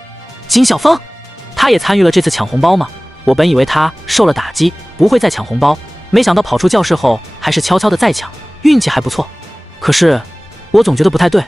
金小峰，他也参与了这次抢红包吗？我本以为他受了打击，不会再抢红包，没想到跑出教室后还是悄悄的在抢，运气还不错。可是我总觉得不太对，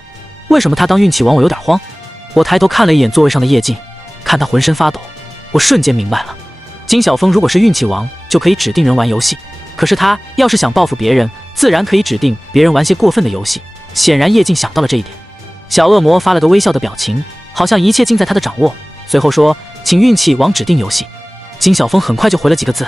为什么他当运气王我有点慌？我抬头看了一眼座位上的叶静，看他浑身发抖，我瞬间明白了。金小峰如果是运气王，就可以指定人玩游戏，可是他要是想报复别人，自然可以指定别人玩些过分的游戏。显然叶静想到了这一点。小恶魔发了个微笑的表情，好像一切尽在他的掌握，随后说：“请运气王指定游戏。”金小峰很快就回了几个字：“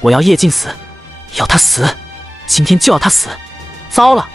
我要叶静死，要他死，今天就要他死。”糟了，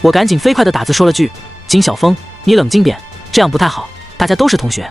我赶紧飞快的打字说了句：“金小峰，你冷静点，这样不太好，大家都是同学。”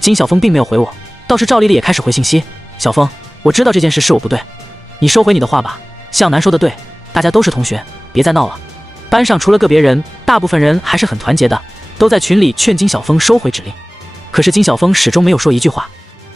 金小峰并没有回我，倒是赵丽丽也开始回信息：“小峰，我知道这件事是我不对，你收回你的话吧。向南说的对，大家都是同学，别再闹了。”班上除了个别人，大部分人还是很团结的，都在群里劝金小峰收回指令。可是金小峰始终没有说一句话。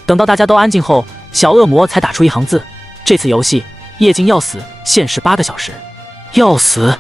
等到大家都安静后，小恶魔才打出一行字：“这次游戏，叶静要死，限时八个小时。”要死，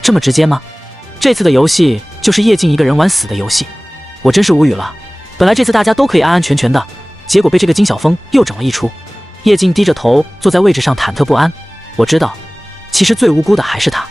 这么直接吗？这次的游戏就是叶静一个人玩死的游戏，我真是无语了。本来这次大家都可以安安全全的，结果被这个金小峰又整了一出。叶静低着头坐在位置上，忐忑不安。我知道，其实最无辜的还是他。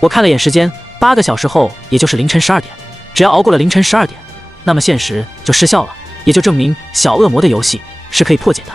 我看了眼时间，八个小时后也就是凌晨十二点。只要熬过了凌晨十二点，那么现实就失效了。也就证明小恶魔的游戏是可以破解的。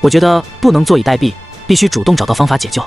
我觉得不能坐以待毙，必须主动找到方法解救。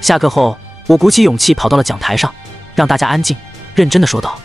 下课后，我鼓起勇气跑到了讲台上，让大家安静，认真的说道：“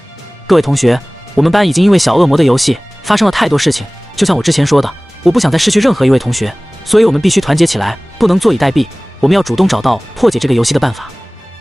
各位同学，我们班已经因为小恶魔的游戏发生了太多事情。就像我之前说的，我不想再失去任何一位同学，所以我们必须团结起来，不能坐以待毙。我们要主动找到破解这个游戏的办法。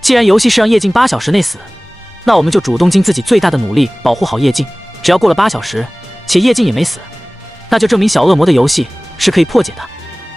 既然游戏是让叶静八小时内死，那我们就主动尽自己最大的努力保护好叶静。只要过了八小时，且叶静也没死。”那就证明小恶魔的游戏是可以破解的。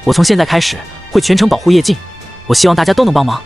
我从现在开始会全程保护叶静，我希望大家都能帮忙。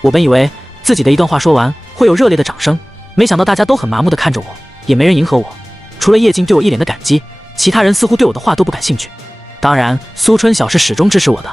我本以为自己的一段话说完会有热烈的掌声，没想到大家都很麻木的看着我，也没人迎合我。除了叶静对我一脸的感激，其他人似乎对我的话都不感兴趣。当然，苏春晓是始终支持我的，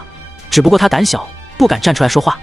只不过他胆小，不敢站出来说话。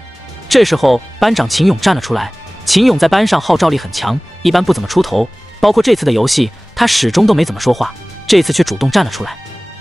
这时候，班长秦勇站了出来。秦勇在班上号召力很强，一般不怎么出头，包括这次的游戏，他始终都没怎么说话。这次却主动站了出来，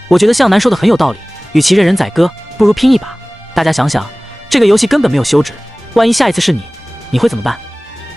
我觉得向南说的很有道理，与其任人宰割，不如拼一把。大家想想，这个游戏根本没有休止，万一下一次是你，你会怎么办？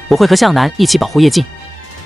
我会和向南一起保护叶静。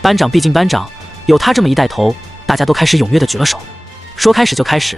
班长毕竟班长，有他这么一带头，大家都开始踊跃的举了手。说开始就开始，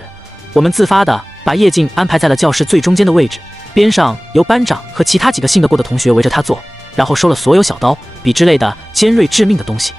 我们自发的把叶静安排在了教室最中间的位置，边上由班长和其他几个信得过的同学围着他坐，然后收了所有小刀、笔之类的尖锐致命的东西，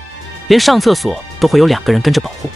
连上厕所都会有两个人跟着保护。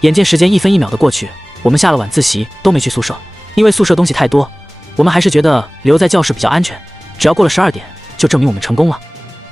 眼见时间一分一秒的过去，我们下了晚自习都没去宿舍，因为宿舍东西太多，我们还是觉得留在教室比较安全。只要过了十二点，就证明我们成功了。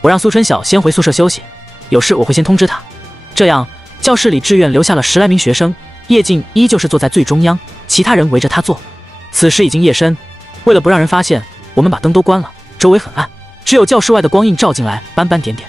我让苏春晓先回宿舍休息，有事我会先通知他。这样，教室里志愿留下了十来名学生，叶静依旧是坐在最中央，其他人围着他坐。此时已经夜深，为了不让人发现，我们把灯都关了，周围很暗，只有教室外的光映照进来，斑斑点点。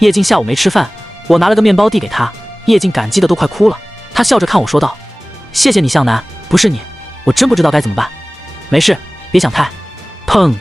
叶静下午没吃饭，我拿了个面包递给他，叶静感激的都快哭了。他笑着看我说道：“谢谢你，向南，不是你，我真不知道该怎么办。没事，别想太。”砰！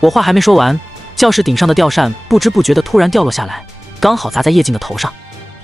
我话还没说完，教室顶上的吊扇不知不觉的突然掉落下来，刚好砸在叶静的头上。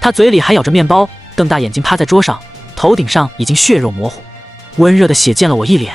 他嘴里还咬着面包，瞪大眼睛趴在桌上，头顶上已经血肉模糊，温热的血溅了我一脸。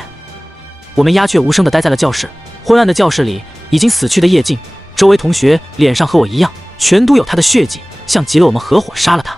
我们鸦雀无声的待在了教室，昏暗的教室里，已经死去的叶静，周围同学脸上和我一样，全都有他的血迹，像极了我们合伙杀了他。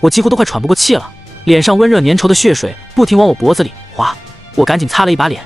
我几乎都快喘不过气了。脸上温热粘稠的血水不停往我脖子里滑，我赶紧擦了一把脸，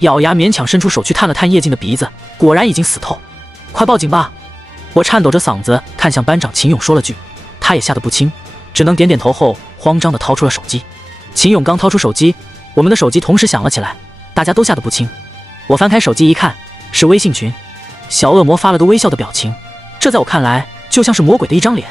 咬牙勉强伸出手去探了探叶静的鼻子，果然已经死透。快报警吧！我颤抖着嗓子看向班长秦勇说了句，他也吓得不轻，只能点点头后慌张地掏出了手机。秦勇刚掏出手机，我们的手机同时响了起来，大家都吓得不轻。我翻开手机一看，是微信群，小恶魔发了个微笑的表情，这在我看来就像是魔鬼的一张脸。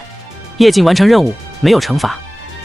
叶静完成任务，没有惩罚。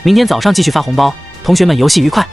明天早上继续发红包，同学们游戏愉快。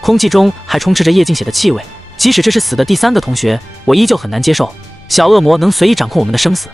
空气中还充斥着叶静血的气味，即使这是死的第三个同学，我依旧很难接受。小恶魔能随意掌控我们的生死，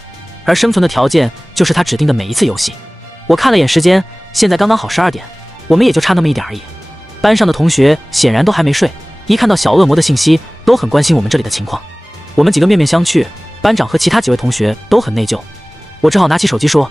而生存的条件就是他指定的每一次游戏。我看了眼时间，现在刚刚好十二点，我们也就差那么一点而已。班上的同学显然都还没睡，一看到小恶魔的信息，都很关心我们这里的情况。我们几个面面相觑，班长和其他几位同学都很内疚。我只好拿起手机说：“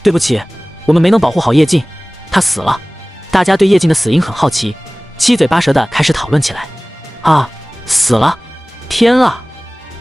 对不起，我们没能保护好叶静，他死了。”大家对叶静的死因很好奇，七嘴八舌的开始讨论起来。啊，死了！天啊，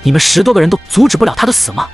你们十多个人都阻止不了他的死吗？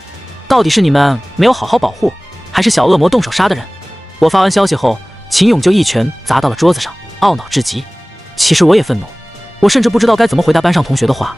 到底是你们没有好好保护，还是小恶魔动手杀的人？我发完消息后，秦勇就一拳砸到了桌子上。懊恼至极，其实我也愤怒，我甚至不知道该怎么回答班上同学的话。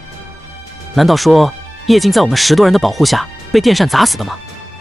难道说叶静在我们十多人的保护下被电扇砸死的吗？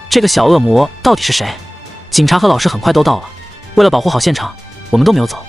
这个小恶魔到底是谁？警察和老师很快都到了，为了保护好现场，我们都没有走。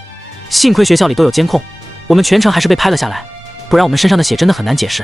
幸亏学校里都有监控，我们全程还是被拍了下来，不然我们身上的血真的很难解释。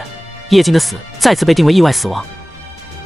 叶静的死再次被定为意外死亡，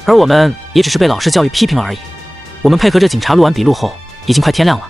而我们也只是被老师教育批评了而已。我们配合着警察录完笔录后，已经快天亮了。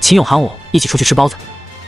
秦勇喊我一起出去吃包子。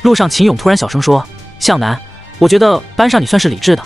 路上，秦勇突然小声说：“向南，我觉得班上你算是理智的。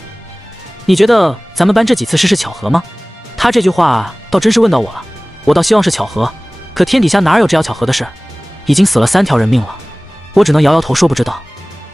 你觉得咱们班这几次事是巧合吗？”他这句话倒真是问到我了。我倒希望是巧合，可天底下哪有这样巧合的事？已经死了三条人命了，我只能摇摇头说不知道。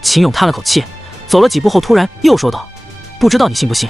秦勇叹了口气，走了几步后，突然又说道：“不知道你信不信？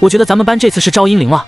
我觉得咱们班这次是招阴灵了。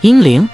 阴灵，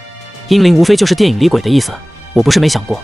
阴灵无非就是电影里鬼的意思。我不是没想过，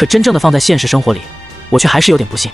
可真正的放在现实生活里，我却还是有点不信。”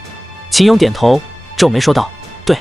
秦勇点头，皱眉说道：“对，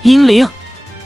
阴灵。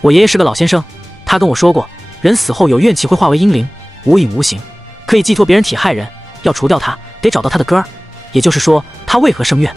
我爷爷是个老先生，他跟我说过，人死后有怨气会化为阴灵，无影无形，可以寄托别人体害人。要除掉他，得找到他的根儿。也就是说，他为何生怨？”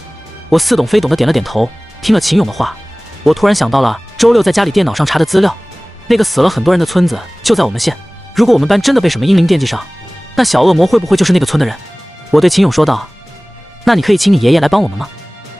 我似懂非懂的点了点头。听了秦勇的话，我突然想到了周六在家里电脑上查的资料，那个死了很多人的村子就在我们县。如果我们班真的被什么阴灵惦记上，那小恶魔会不会就是那个村的人？我对秦勇说道：“那你可以请你爷爷来帮我们吗？”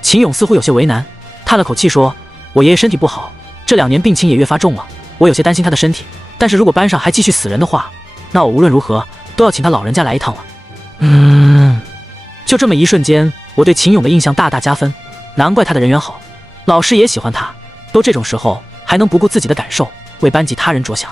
秦勇似乎有些为难，叹了口气说：“我爷爷身体不好，这两年病情也越发重了，我有些担心他的身体。但是如果班上还继续死人的话，那我无论如何都要请他老人家来一趟了。”嗯，就这么一瞬间，我对秦勇的印象大大加分，难怪他的人缘好，老师也喜欢他。都这种时候还能不顾自己的感受，为班级他人着想。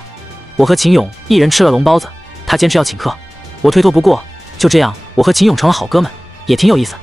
我和秦勇一人吃了笼包子，他坚持要请客，我推脱不过，就这样，我和秦勇成了好哥们，也挺有意思。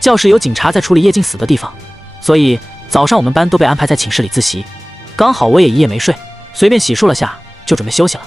教室有警察在处理叶静死的地方，所以早上我们班都被安排在寝室里自习。刚好我也一夜没睡，随便洗漱了下就准备休息了。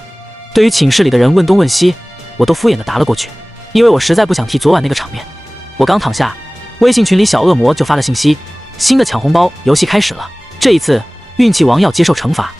对于寝室里的人问东问西，我都敷衍的答了过去，因为我实在不想提昨晚那个场面。我刚躺下，微信群里小恶魔就发了信息：新的抢红包游戏开始了，这一次运气王要接受惩罚。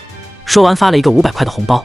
说完发了一个五百块的红包。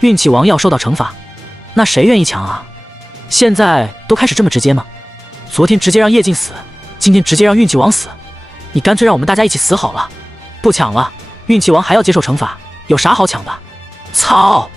运气王要受到惩罚，那谁愿意抢啊？现在都开始这么直接吗？昨天直接让叶静死。今天直接让运气王死，你干脆让我们大家一起死好了，不抢了，运气王还要接受惩罚，有啥好抢的？操！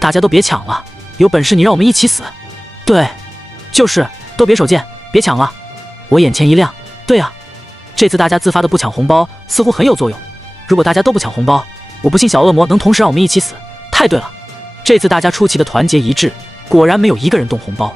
大家都别抢了，有本事你让我们一起死。对，就是，都别手贱，别抢了。我眼前一亮，对啊，这次大家自发的不抢红包似乎很有作用。如果大家都不抢红包，我不信小恶魔能同时让我们一起死。太对了，这次大家出奇的团结一致，果然没有一个人动红包。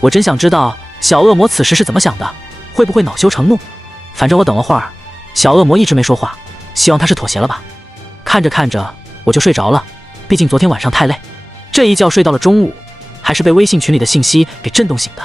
我真想知道小恶魔此时是怎么想的。会不会恼羞成怒？反正我等了会儿，小恶魔一直没说话，希望他是妥协了吧。看着看着我就睡着了，毕竟昨天晚上太累，这一觉睡到了中午，还是被微信群里的信息给震动醒的。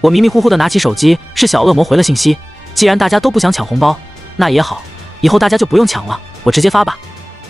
我迷迷糊糊的拿起手机，是小恶魔回了信息。既然大家都不想抢红包，那也好，以后大家就不用抢了，我直接发吧。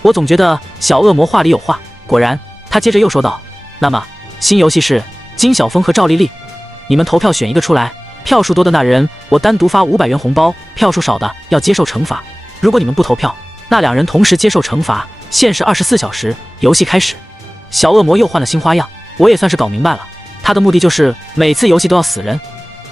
我总觉得小恶魔话里有话，果然，他接着又说道：“那么新游戏是金小峰和赵丽丽，你们投票选一个出来。”票数多的那人，我单独发五百元红包；票数少的要接受惩罚。如果你们不投票，那两人同时接受惩罚，限时二十四小时。游戏开始，小恶魔又换了新花样，我也算是搞明白了，他的目的就是每次游戏都要死人，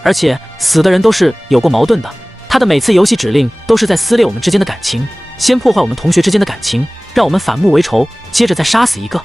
而且死的人都是有过矛盾的。他的每次游戏指令都是在撕裂我们之间的感情，先破坏我们同学之间的感情，让我们反目为仇，接着再杀死一个，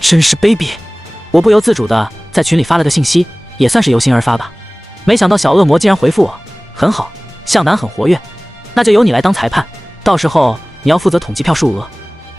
真是卑鄙！我不由自主的在群里发了个信息，也算是由心而发吧。没想到小恶魔竟然回复我，很好，向南很活跃，那就由你来当裁判，到时候你要负责统计票数额。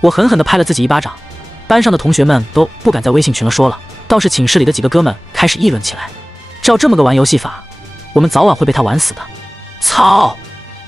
我狠狠地拍了自己一巴掌，班上的同学们都不敢在微信群了说了，倒是寝室里的几个哥们开始议论起来。照这么个玩游戏法，我们早晚会被他玩死的。操！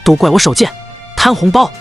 都怪我手贱，贪红包，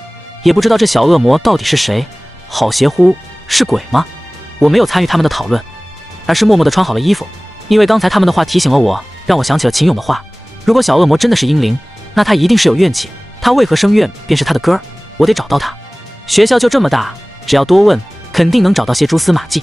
也不知道这小恶魔到底是谁，好邪乎，是鬼吗？我没有参与他们的讨论，而是默默地穿好了衣服，因为刚才他们的话提醒了我。让我想起了秦勇的话，如果小恶魔真的是阴灵，那他一定是有怨气，他为何生怨便是他的歌儿，我得找到他。学校就这么大，只要多问，肯定能找到些蛛丝马迹。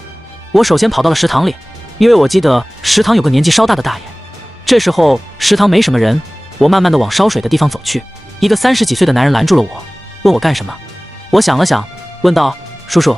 我首先跑到了食堂里，因为我记得食堂有个年纪稍大的大爷。这时候食堂没什么人，我慢慢的往烧水的地方走去。一个三十几岁的男人拦住了我，问我干什么。我想了想，问道：“叔叔，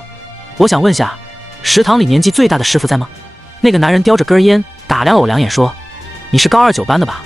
我想问下，食堂里年纪最大的师傅在吗？”那个男人叼着根烟，打量了我两眼，说：“你是高二九班的吧？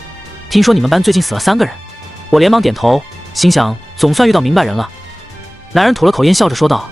听说你们班最近死了三个人。”我连忙点头，心想总算遇到明白人了。男人吐了口烟，笑着说道：“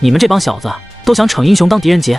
你们这帮小子都想逞英雄当狄仁杰，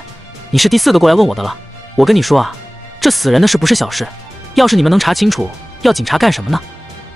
你是第四个过来问我的了。我跟你说啊，这死人的事不是小事，要是你们能查清楚，要警察干什么呢？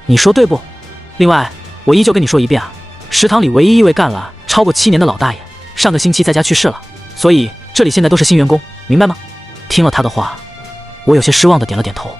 你说对不？另外，我依旧跟你说一遍啊，食堂里唯一一位干了超过七年的老大爷，上个星期在家去世了，所以这里现在都是新员工，明白吗？”听了他的话，我有些失望的点了点头。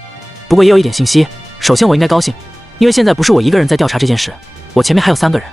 不过也有一点信息，首先我应该高兴，因为现在不是我一个人在调查这件事，我前面还有三个人。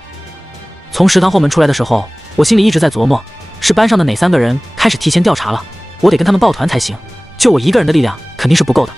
从食堂后门出来的时候，我心里一直在琢磨，是班上的哪三个人开始提前调查了，我得跟他们抱团才行。就我一个人的力量肯定是不够的。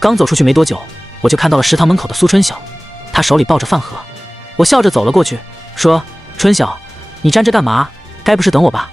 刚走出去没多久，我就看到了食堂门口的苏春晓，她手里抱着饭盒。我笑着走了过去，说：“春晓，你站着干嘛？该不是等我吧？”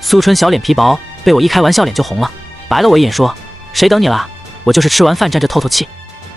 苏春晓脸皮薄，被我一开玩笑脸就红了。白了我一眼，说：“谁等你了？我就是吃完饭站着透透气。”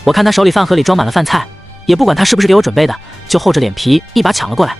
我看他手里饭盒里装满了饭菜，也不管他是不是给我准备的，就厚着脸皮一把抢了过来。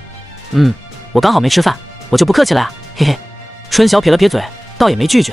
嗯，我刚好没吃饭，我就不客气了呀，嘿嘿。春晓撇了撇嘴，倒也没拒绝。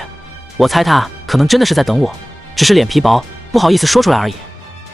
我猜他可能真的是在等我，只是脸皮薄，不好意思说出来而已。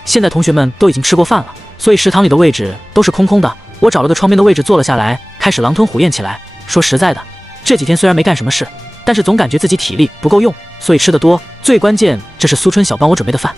现在同学们都已经吃过饭了，所以食堂里的位置都是空空的。我找了个窗边的位置坐了下来，开始狼吞虎咽起来。说实在的，这几天虽然没干什么事。但是总感觉自己体力不够用，所以吃的多。最关键，这是苏春晓帮我准备的饭。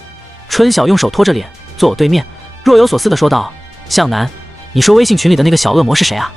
春晓用手托着脸，坐我对面，若有所思地说道：“向南，你说微信群里的那个小恶魔是谁啊？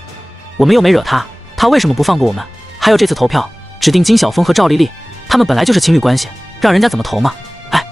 我们又没惹他，他为什么不放过我们？还有这次投票指定金晓峰和赵丽丽，他们本来就是情侣关系，让人家怎么投嘛？哎，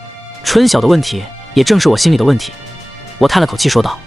春晓的问题也正是我心里的问题。我叹了口气说道：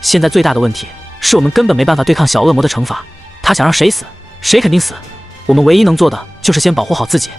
现在最大的问题是我们根本没办法对抗小恶魔的惩罚，他想让谁死，谁肯定死。”我们唯一能做的就是先保护好自己。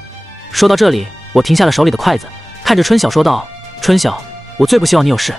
说到这里，我停下了手里的筷子，看着春晓说道：“春晓，我最不希望你有事。”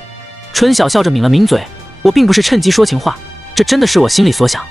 春晓笑着抿了抿嘴，我并不是趁机说情话，这真的是我心里所想。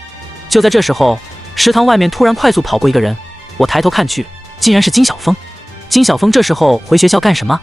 就在这时候，食堂外面突然快速跑过一个人，我抬头看去，竟然是金晓峰。金晓峰这时候回学校干什么？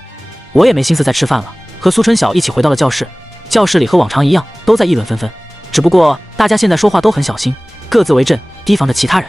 我也没心思再吃饭了，和苏春晓一起回到了教室。教室里和往常一样，都在议论纷纷，只不过大家现在说话都很小心，各自为阵，提防着其他人。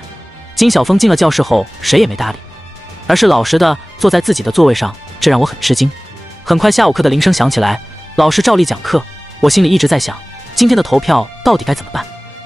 金晓峰进了教室后，谁也没搭理，而是老实的坐在自己的座位上，这让我很吃惊。很快，下午课的铃声响起来，老师照例讲课。我心里一直在想，今天的投票到底该怎么办？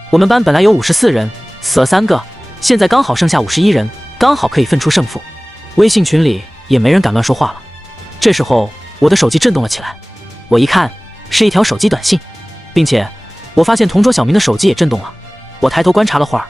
我们班本来有五十四人，死了三个，现在刚好剩下五十一人，刚好可以分出胜负。微信群里也没人敢乱说话了。这时候，我的手机震动了起来，我一看，是一条手机短信，并且我发现同桌小明的手机也震动了。我抬头观察了会儿。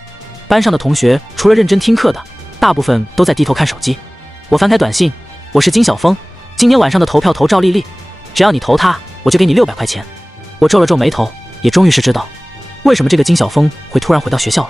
班上的同学除了认真听课的，大部分都在低头看手机。我翻开短信，我是金晓峰，今天晚上的投票投赵丽丽，只要你投她，我就给你六百块钱。我皱了皱眉头，也终于是知道为什么这个金晓峰会突然回到学校了。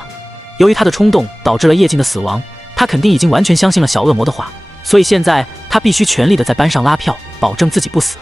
由于他的冲动导致了叶静的死亡，他肯定已经完全相信了小恶魔的话，所以现在他必须全力的在班上拉票，保证自己不死。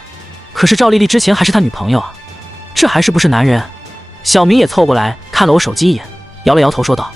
可是赵丽丽之前还是他女朋友啊，这还是不是男人？小明也凑过来看了我手机一眼，摇了摇头说道。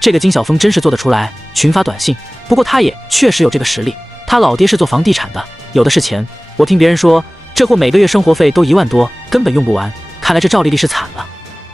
这个金晓峰真是做得出来群发短信，不过他也确实有这个实力。他老爹是做房地产的，有的是钱。我听别人说，这货每个月生活费都一万多，根本用不完。看来这赵丽丽是惨了。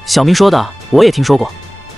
小明说的我也听说过，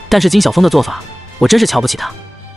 但是金晓峰的做法，我真是瞧不起他。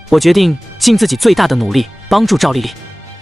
我决定尽自己最大的努力帮助赵丽丽。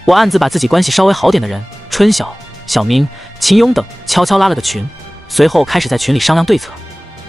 我暗自把自己关系稍微好点的人春晓、小明、秦勇等悄悄拉了个群，随后开始在群里商量对策。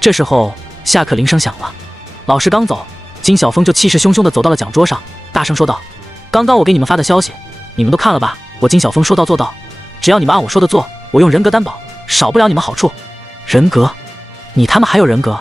这时候下课铃声响了，老师刚走。金晓峰就气势汹汹地走到了讲桌上，大声说道：“刚刚我给你们发的消息，你们都看了吧？我金晓峰说到做到，只要你们按我说的做，我用人格担保，少不了你们好处。人格？你他妈还有人格？”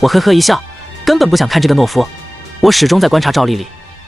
我呵呵一笑，根本不想看这个懦夫。我始终在观察赵丽丽，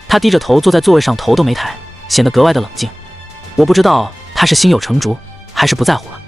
她低着头坐在座位上，头都没抬，显得格外的冷静。我不知道她是心有成竹，还是不在乎了。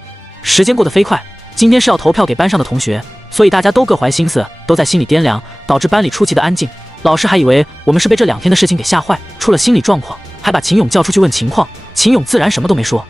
时间过得飞快，今天是要投票给班上的同学。所以大家都各怀心思，都在心里掂量，导致班里出奇的安静。老师还以为我们是被这两天的事情给吓坏，出了心理状况，还把秦勇叫出去问情况。秦勇自然什么都没说。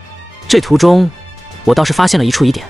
这途中，我倒是发现了一处疑点：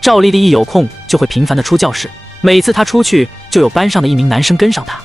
赵丽丽一有空就会频繁的出教室，每次她出去，就有班上的一名男生跟上她。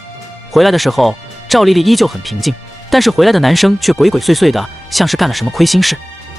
回来的时候，赵丽丽依旧很平静，但是回来的男生却鬼鬼祟祟的，像是干了什么亏心事。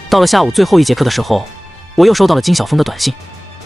到了下午最后一节课的时候，我又收到了金晓峰的短信：“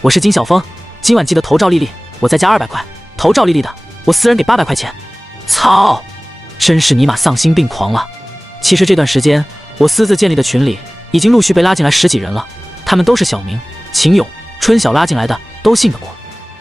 我是金晓峰，今晚记得投赵丽丽，我再加二百块。投赵丽丽的，我私人给八百块钱。”操！真是尼玛丧心病狂了。其实这段时间，我私自建立的群里已经陆续被拉进来十几人了，他们都是小明、秦勇、春晓拉进来的，都信得过。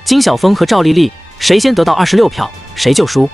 金晓峰和赵丽丽，谁先得到二十六票，谁就输。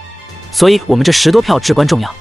所以我们这十多票至关重要。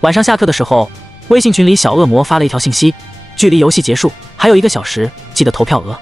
晚上下课的时候，微信群里小恶魔发了一条信息：距离游戏结束还有一个小时，记得投票额。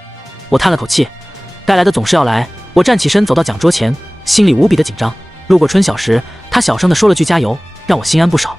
我叹了口气，该来的总是要来。我站起身走到讲桌前，心里无比的紧张。路过春晓时，他小声的说了句加油，让我心安不少。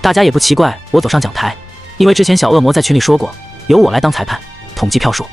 大家也不奇怪我走上讲台，因为之前小恶魔在群里说过，由我来当裁判，统计票数。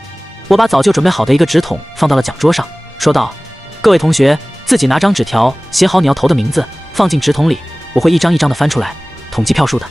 我把早就准备好的一个纸筒放到了讲桌上，说道：“各位同学，自己拿张纸条写好你要投的名字。”放进纸筒里，我会一张一张的翻出来统计票数的。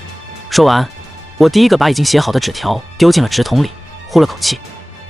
说完，我第一个把已经写好的纸条丢进了纸筒里，呼了口气。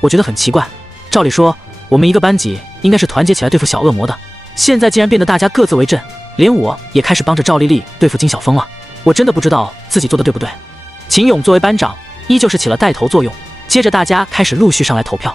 我觉得很奇怪，照理说我们一个班级应该是团结起来对付小恶魔的，现在竟然变得大家各自为阵，连我也开始帮着赵丽丽对付金小峰了。我真的不知道自己做的对不对。秦勇作为班长，依旧是起了带头作用。接着大家开始陆续上来投票。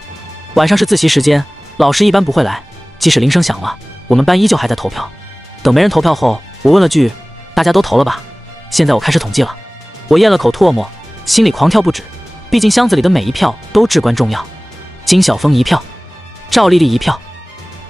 晚上是自习时间，老师一般不会来，即使铃声响了，我们班依旧还在投票。等没人投票后，我问了句：“大家都投了吧？”现在我开始统计了。我咽了口唾沫，心里狂跳不止。毕竟箱子里的每一票都至关重要。金晓峰一票，赵丽丽一票，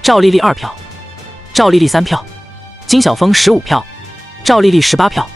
赵丽丽二票，赵丽丽三票，金晓峰十五票，赵丽丽十八票，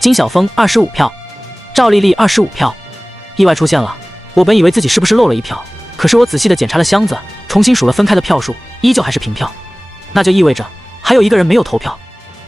金晓峰二十五票，赵丽丽二十五票。意外出现了，我本以为自己是不是漏了一票，可是我仔细的检查了箱子，重新数了分开的票数，依旧还是平票，那就意味着。还有一个人没有投票，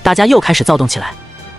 大家又开始躁动起来。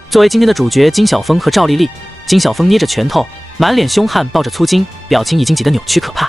作为今天的主角，金晓峰和赵丽丽。金晓峰捏着拳头，满脸凶悍，抱着粗筋，表情已经挤得扭曲可怕。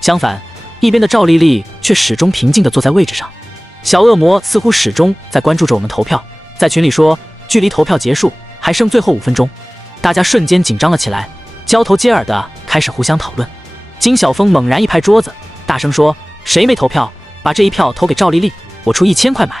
相反，一边的赵丽丽却始终平静地坐在位置上。小恶魔似乎始终在关注着我们投票，在群里说，距离投票结束还剩最后五分钟。大家瞬间紧张了起来，交头接耳的开始互相讨论。金晓峰猛然一拍桌子，大声说：“谁没投票，把这一票投给赵丽丽，我出一千块买。”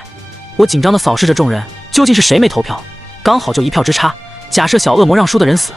我紧张地扫视着众人，究竟是谁没投票？刚好就一票之差。假设小恶魔让输的人死，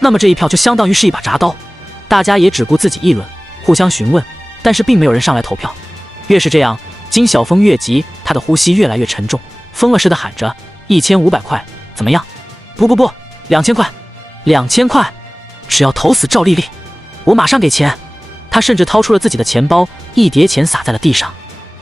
那么这一票就相当于是一把铡刀。大家也只顾自己议论，互相询问，但是并没有人上来投票。越是这样，金小峰越急，他的呼吸越来越沉重，疯了似的喊着：“一千五百块，怎么样？不不不，两千块，两千块！只要投死赵丽丽，我马上给钱。”他甚至掏出了自己的钱包，一叠钱撒在了地上。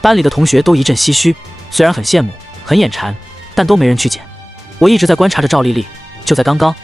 班里的同学都一阵唏嘘。虽然很羡慕，很眼馋，但都没人去捡。我一直在观察着赵丽丽，就在刚刚，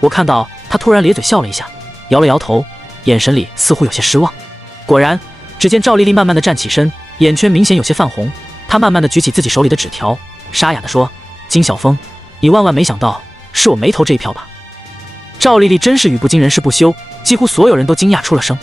我看到她突然咧嘴笑了一下，摇了摇头，眼神里似乎有些失望。果然，只见赵丽丽慢慢的站起身，眼圈明显有些泛红。她慢慢的举起自己手里的纸条，沙哑的说：“金晓峰，你万万没想到是我没投这一票吧？”赵丽丽真是语不惊人誓不休，几乎所有人都惊讶出了声。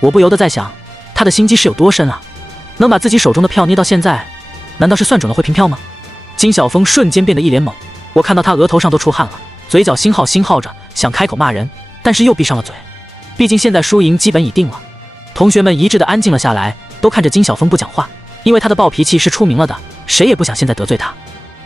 我不由得在想，她的心机是有多深啊，能把自己手中的票捏到现在。难道是算准了会平票吗？金晓峰瞬间变得一脸懵，我看到他额头上都出汗了，嘴角星号星号着，想开口骂人，但是又闭上了嘴。毕竟现在输赢基本已定了。同学们一致的安静了下来，都看着金晓峰不讲话，因为他的暴脾气是出名了的，谁也不想现在得罪他。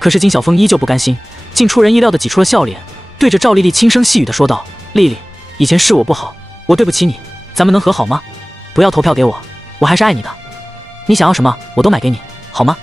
可是金晓峰依旧不甘心，竟出人意料的挤出了笑脸，对着赵丽丽轻声细语的说道：“丽丽，以前是我不好，我对不起你，咱们能和好吗？不要投票给我，我还是爱你的。你想要什么，我都买给你，好吗？”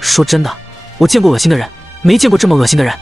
说真的，我见过恶心的人，没见过这么恶心的人。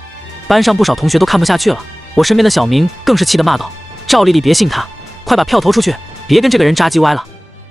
班上不少同学都看不下去了，我身边的小明更是气得骂道：“赵丽丽，别信他，快把票投出去，别跟这个人扎叽歪了。”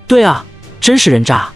对啊，真是人渣！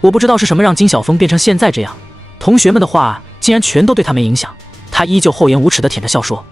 我不知道是什么让金晓峰变成现在这样，同学们的话竟然全都对他没影响。他依旧厚颜无耻地舔着笑说：“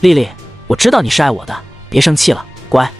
丽丽，我知道你是爱我的，别生气了，乖。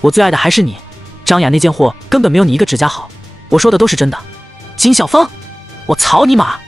我最爱的还是你。张雅那贱货根本没有你一个指甲好，我说的都是真的。”金晓峰，我操你妈！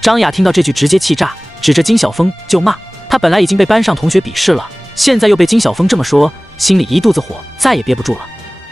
张雅听到这句，直接气炸，指着金晓峰就骂。他本来已经被班上同学鄙视了，现在又被金晓峰这么说，心里一肚子火，再也憋不住了。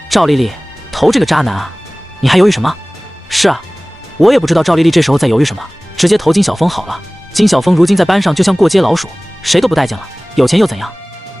赵丽丽，投这个渣男啊！你还犹豫什么？是啊，我也不知道赵丽丽这时候在犹豫什么，直接投金晓峰好了。金晓峰如今在班上就像过街老鼠，谁都不待见了。有钱又怎样？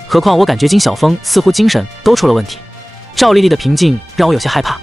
何况我感觉金晓峰似乎精神都出了问题。赵丽丽的平静让我有些害怕，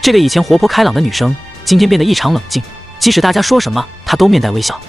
这个以前活泼开朗的女生，今天变得异常冷静，即使大家说什么。她都面带微笑。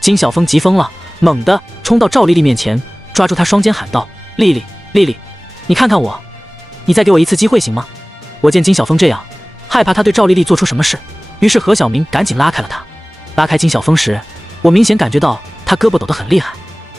金晓峰急疯了，猛地冲到赵丽丽面前，抓住她双肩喊道：“丽丽，丽丽，你看看我，你再给我一次机会行吗？”我见金晓峰这样，害怕他对赵丽丽做出什么事，于是何小明赶紧拉开了他。拉开金晓峰时，我明显感觉到他胳膊抖得很厉害。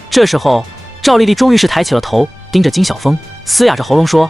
这时候，赵丽丽终于是抬起了头，盯着金晓峰，嘶哑着喉咙说：“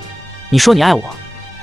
你说你爱我，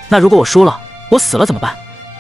那如果我输了，我死了怎么办？”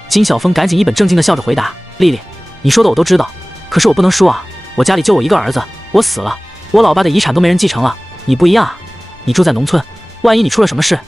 金晓峰赶紧一本正经的笑着回答：“丽丽，你说的我都知道，可是我不能输啊！我家里就我一个儿子，我死了，我老爸的遗产都没人继承了。你不一样啊，你住在农村，万一你出了什么事，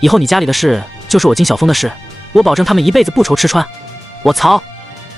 以后你家里的事就是我金晓峰的事，我保证他们一辈子不愁吃穿。”我操！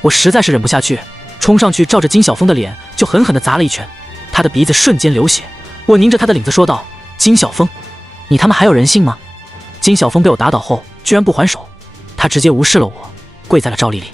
我实在是忍不下去，冲上去照着金晓峰的脸就狠狠地砸了一拳，他的鼻子瞬间流血。我拧着他的领子说道：“金晓峰，你他妈还有人性吗？”金晓峰被我打倒后居然不还手，他直接无视了我。跪在了赵丽丽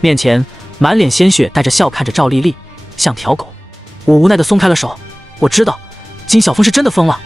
面前，满脸鲜血，带着笑看着赵丽丽，像条狗。我无奈的松开了手。我知道金晓峰是真的疯了。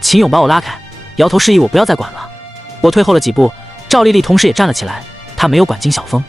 秦勇把我拉开，摇头示意我不要再管了。我退后了几步，赵丽丽同时也站了起来。她没有管金晓峰，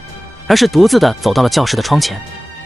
而是独自的走到了教室的窗前。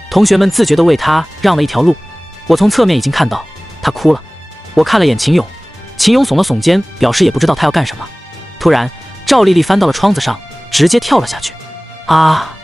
同学们自觉的为她让了一条路。我从侧面已经看到她哭了。我看了眼秦勇，秦勇耸了耸肩，表示也不知道他要干什么。突然，赵丽丽翻到了窗子上，直接跳了下去。啊！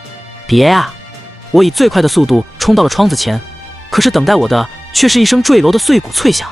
别呀！我以最快的速度冲到了窗子前，可是等待我的却是一声坠楼的碎骨脆响。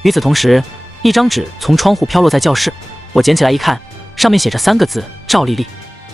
与此同时，一张纸从窗户飘落在教室，我捡起来一看，上面写着三个字：赵丽丽。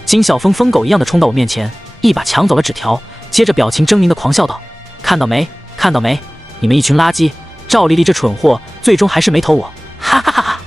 金晓峰疯狗一样的冲到我面前，一把抢走了纸条，接着表情狰狞的狂笑道：“看到没？看到没？你们一群垃圾！赵丽丽这蠢货，最终还是没投我！哈哈哈哈！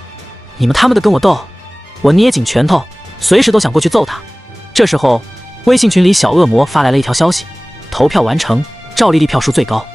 你们他妈的跟我斗！我捏紧拳头，随时都想过去揍他。这时候。”微信群里，小恶魔发来了一条消息：投票完成，赵丽丽票数最高。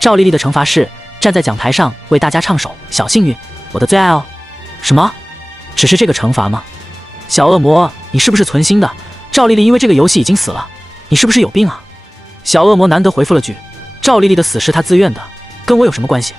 赵丽丽的惩罚是站在讲台上为大家唱首《小幸运》，我的最爱哦。什么？只是这个惩罚吗？小恶魔，你是不是存心的？赵丽丽因为这个游戏已经死了，你是不是有病啊？小恶魔难得回复了句：赵丽丽的死是她自愿的，跟我有什么关系？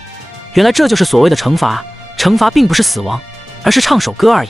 原来这就是所谓的惩罚，惩罚并不是死亡，而是唱首歌而已。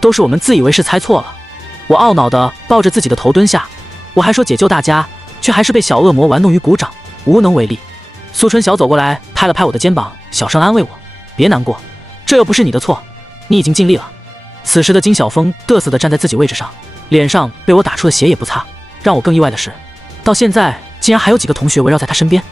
都是我们自以为是猜错了。我懊恼地抱着自己的头蹲下，我还说解救大家，却还是被小恶魔玩弄于股掌，无能为力。苏春晓走过来，拍了拍我的肩膀，小声安慰我：“别难过，这又不是你的错，你已经尽力了。”此时的金晓峰嘚瑟地站在自己位置上，脸上被我打出的血也不擦。让我更意外的是，到现在竟然还有几个同学围绕在他身边。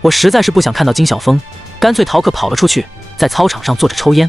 我实在是不想看到金晓峰，干脆逃课跑了出去，在操场上坐着抽烟。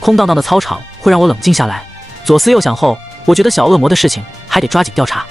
空荡荡的操场会让我冷静下来，左思右想后。我觉得小恶魔的事情还得抓紧调查。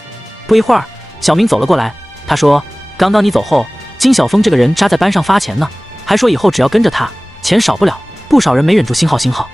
不一会儿，小明走了过来，他说：“刚刚你走后，金晓峰这个人扎在班上发钱呢，还说以后只要跟着他，钱少不了。不少人没忍住，星号星号。”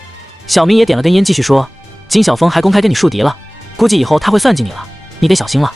小明也点了根烟，继续说：“金晓峰还公开跟你树敌了，估计以后他会算计你了，你得小心了。”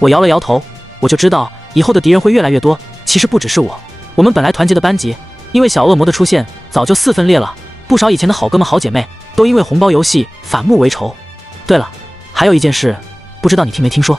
我摇了摇头，我就知道以后的敌人会越来越多。其实不只是我，我们本来团结的班级，因为小恶魔的出现，早就四分裂了。不少以前的好哥们、好姐妹，都因为红包游戏反目为仇。对了。还有一件事，不知道你听没听说？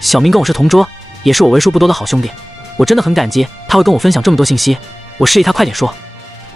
小明跟我是同桌，也是我为数不多的好兄弟。我真的很感激他会跟我分享这么多信息。我示意他快点说。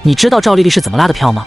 你知道赵丽丽是怎么拉的票吗？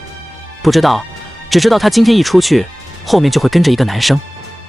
不知道，只知道她今天一出去，后面就会跟着一个男生。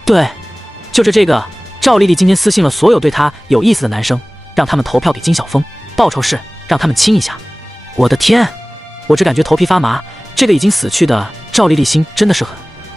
对，就是这个。赵丽丽今天私信了所有对她有意思的男生，让他们投票给金晓峰。报酬是让他们亲一下。我的天，我只感觉头皮发麻。这个已经死去的赵丽丽心真的是狠，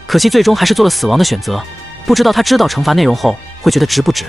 可惜最终还是做了死亡的选择。不知道她知道惩罚内容后会觉得值不值？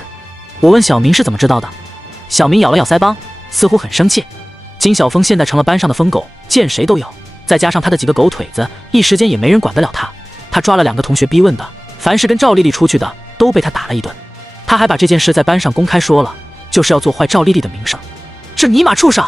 我问小明是怎么知道的，小明咬了咬腮帮，似乎很生气。金晓峰现在成了班上的疯狗，见谁都咬，再加上他的几个狗腿子，一时间也没人管得了他。他抓了两个同学逼问的，凡是跟赵丽丽出去的都被他打了一顿。他还把这件事在班上公开说了，就是要做坏赵丽丽的名声。这尼玛畜生！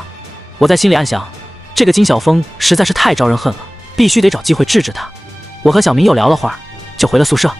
我在心里暗想，这个金晓峰实在是太招人恨了，必须得找机会治治他。我和小明又聊了会儿，就回了宿舍。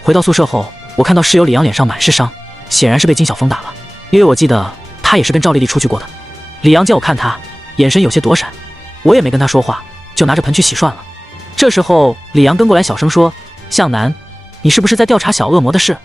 回到宿舍后，我看到室友李阳脸上满是伤，显然是被金晓峰打了。因为我记得他也是跟赵丽丽出去过的。李阳见我看他，眼神有些躲闪，我也没跟他说话，就拿着盆去洗涮了。这时候，李阳跟过来，小声说：“向南，你是不是在调查小恶魔的事？”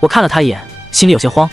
我看了他一眼，心里有些慌，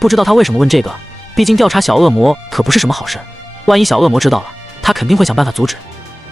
不知道他为什么问这个。毕竟调查小恶魔可不是什么好事，万一小恶魔知道了，他肯定会想办法阻止。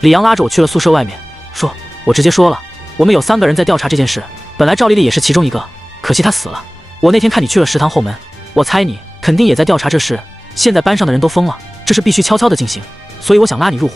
李阳拉着我去了宿舍外面，说：“我直接说了，我们有三个人在调查这件事。”本来赵丽丽也是其中一个，可惜她死了。我那天看你去了食堂后门，我猜你肯定也在调查这事。现在班上的人都疯了，这事必须悄悄的进行，所以我想拉你入伙。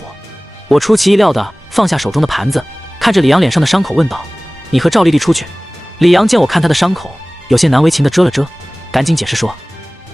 我出其意料的放下手中的盘子，看着李阳脸上的伤口问道：“你和赵丽丽出去？”李阳见我看他的伤口，有些难为情的遮了遮，赶紧解释说：“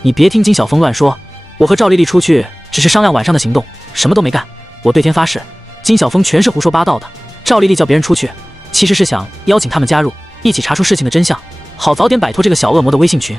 你别听金小峰乱说，我和赵丽丽出去只是商量晚上的行动，什么都没干。我对天发誓，金小峰全是胡说八道的。赵丽丽叫别人出去，其实是想邀请他们加入，一起查出事情的真相，好早点摆脱这个小恶魔的微信群。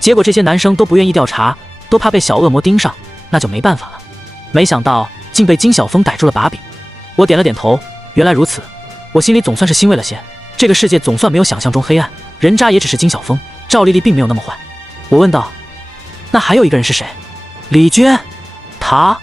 结果这些男生都不愿意调查，都怕被小恶魔盯上，那就没办法了。没想到竟被金小峰逮住了把柄。我点了点头，原来如此，我心里总算是欣慰了些。”这个世界总算没有想象中黑暗，人渣也只是金小峰，赵丽丽并没有那么坏。我问道：“那还有一个人是谁？”李娟。她，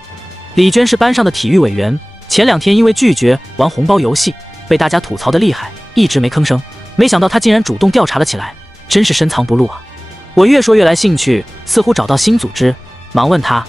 李娟是班上的体育委员，前两天因为拒绝玩红包游戏，被大家吐槽的厉害，一直没吭声。没想到她竟然主动调查了起来，真是深藏不露啊！我越说越来兴趣，似乎找到新组织，忙问她：“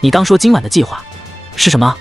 你刚说今晚的计划是什么？”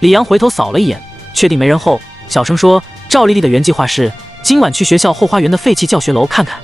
李阳回头扫了一眼，确定没人后，小声说：“赵丽丽的原计划是。”今晚去学校后花园的废弃教学楼看看。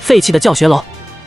废弃的教学楼，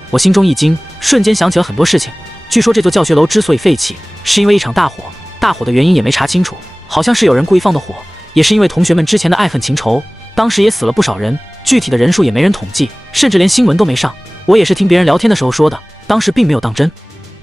我心中一惊，瞬间想起了很多事情。据说这座教学楼之所以废弃，是因为一场大火，大火的原因也没查清楚，好像是有人故意放的火。也是因为同学们之前的爱恨情仇，当时也死了不少人，具体的人数也没人统计，甚至连新闻都没上。我也是听别人聊天的时候说的，当时并没有当真。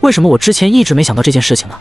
为什么我之前一直没想到这件事情呢？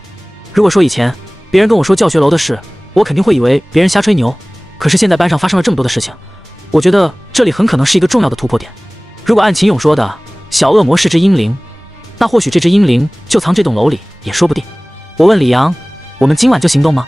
如果说以前别人跟我说教学楼的事，我肯定会以为别人瞎吹牛。可是现在班上发生了这么多的事情。我觉得这里很可能是一个重要的突破点。如果按秦勇说的，小恶魔是只阴灵，那或许这只阴灵就藏这栋楼里也说不定。我问李阳：“我们今晚就行动吗？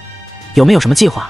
有没有什么计划？”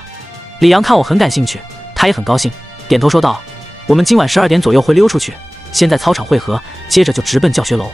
李阳看我很感兴趣，他也很高兴，点头说道：“我们今晚十二点左右会溜出去，先在操场汇合，接着就直奔教学楼。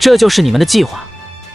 这就是你们的计划？”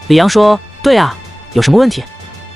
李阳说：“对啊，有什么问题？”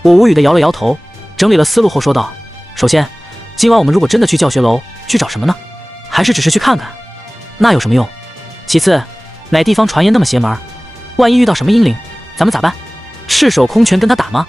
我无语的摇了摇头，整理了思路后说道：“首先，今晚我们如果真的去教学楼，去找什么呢？还是只是去看看？那有什么用？其次，哪地方传言那么邪门？万一遇到什么阴灵，咱们咋办？赤手空拳跟他打吗？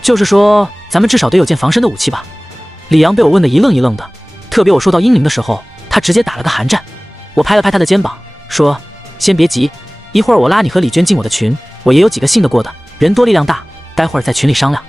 就是说，咱们至少得有件防身的武器吧？李阳被我问得一愣一愣的，特别我说到阴灵的时候，他直接打了个寒战。我拍了拍他的肩膀，说：“先别急，一会儿我拉你和李娟进我的群，我也有几个信得过的，人多力量大，待会儿在群里商量。”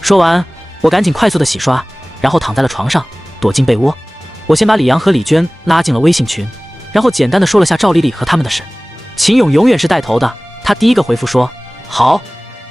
说完，我赶紧快速的洗刷，然后躺在了床上，躲进被窝。我先把李阳和李娟拉进了微信群，然后简单的说了下赵丽丽和他们的事。秦勇永远是带头的，他第一个回复说：“好，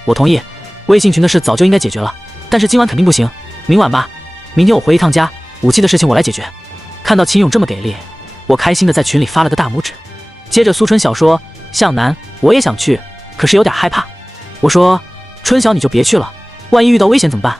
我同意。微信群的事早就应该解决了，但是今晚肯定不行，明晚吧。明天我回一趟家，武器的事情我来解决。”看到秦勇这么给力，我开心的在群里发了个大拇指。接着苏春晓说：“向南，我也想去，可是有点害怕。”我说：“春晓你就别去了，万一遇到危险怎么办？”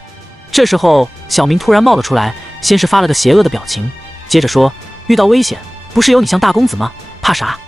这时候小明突然冒了出来，先是发了个邪恶的表情。接着说，遇到危险不是有你像大公子吗？怕啥？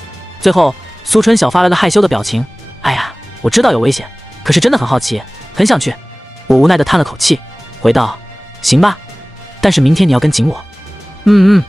最后苏春晓发了个害羞的表情。哎呀，我知道有危险，可是真的很好奇，很想去。我无奈的叹了口气，回道：行吧，但是明天你要跟紧我。嗯嗯。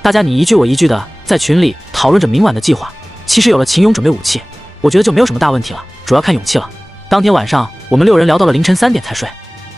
大家你一句我一句的在群里讨论着明晚的计划。其实有了秦勇准备武器，我觉得就没有什么大问题了，主要看勇气了。当天晚上我们六人聊到了凌晨三点才睡。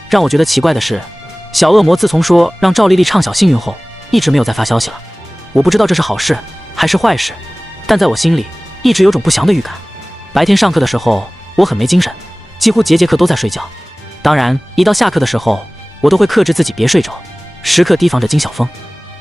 让我觉得奇怪的是，小恶魔自从说让赵丽丽唱小幸运后。一直没有再发消息了，我不知道这是好事还是坏事，但在我心里一直有种不祥的预感。白天上课的时候我很没精神，几乎节节课都在睡觉。当然，一到下课的时候，我都会克制自己别睡着，时刻提防着金小峰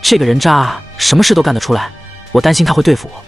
这个人渣，什么事都干得出来。我担心他会对付我。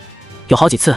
有好几次，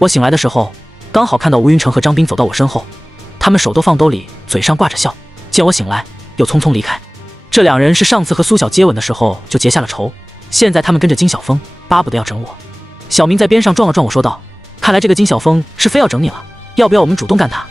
我醒来的时候，刚好看到吴云成和张斌走到我身后，他们手都放兜里，嘴上挂着笑，见我醒来又匆匆离开。这两人是上次和苏小接吻的时候就结下了仇，现在他们跟着金小峰，巴不得要整我。小明在边上撞了撞我说道：“看来这个金小峰是非要整你了，要不要我们主动干他？”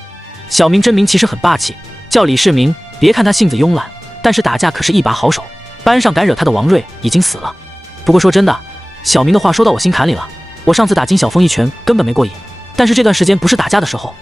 小明真名其实很霸气，叫李世民。别看他性子慵懒，但是打架可是一把好手。班上敢惹他的王瑞已经死了。不过说真的，小明的话说到我心坎里了。我上次打金小峰一拳根本没过瘾，但是这段时间不是打架的时候。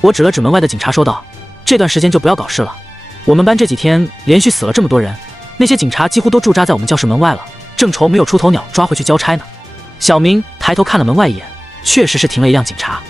我指了指门外的警察说道：“这段时间就不要搞事了。”我们班这几天连续死了这么多人，那些警察几乎都驻扎在我们教室门外了，正愁没有出头鸟抓回去交差呢。小明抬头看了门外一眼，确实是停了一辆警察。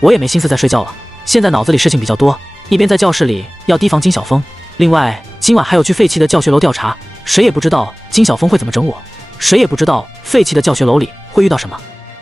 我也没心思再睡觉了，现在脑子里事情比较多，一边在教室里要提防金小峰，另外今晚还有去废弃的教学楼调查，谁也不知道金小峰会怎么整我，谁也不知道废弃的教学楼里会遇到什么。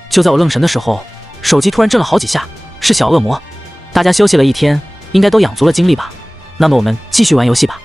就在我愣神的时候，手机突然震了好几下，是小恶魔。大家休息了一天。应该都养足了精力吧？那么我们继续玩游戏吧。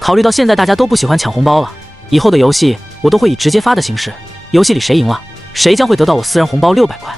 考虑到现在大家都不喜欢抢红包了，以后的游戏我都会以直接发的形式。游戏里谁赢了，谁将会得到我私人红包六百块。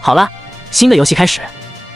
好了，新的游戏开始。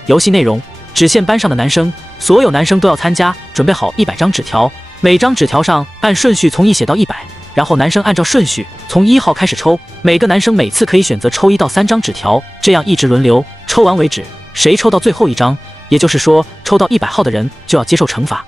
游戏内容只限班上的男生，所有男生都要参加。准备好一百张纸条，每张纸条上按顺序从一写到一百，然后男生按照顺序从一号开始抽。每个男生每次可以选择抽一到三张纸条，这样一直轮流抽完为止。谁抽到最后一张，也就是说抽到一百号的人就要接受惩罚。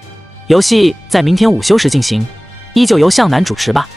游戏在明天午休时进行，依旧由向南主持吧。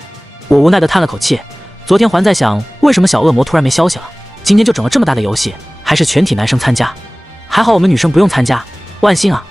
我无奈地叹了口气。昨天还在想，为什么小恶魔突然没消息了？今天就整了这么大的游戏，还是全体男生参加，还好我们女生不用参加，万幸啊！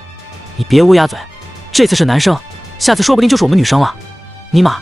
你别乌鸦嘴，这次是男生，下次说不定就是我们女生了。尼玛，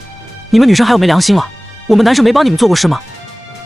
你们女生还有没良心了？我们男生没帮你们做过事吗？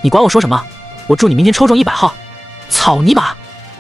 你管我说什么？我祝你明天抽中一百号！草泥马！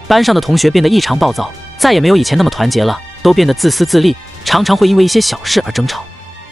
班上的同学变得异常暴躁，再也没有以前那么团结了，都变得自私自利，常常会因为一些小事而争吵。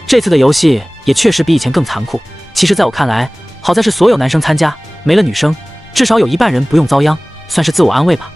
这次的游戏也确实比以前更残酷。其实，在我看来，好在是所有男生参加，没了女生，至少有一半人不用遭殃，算是自我安慰吧。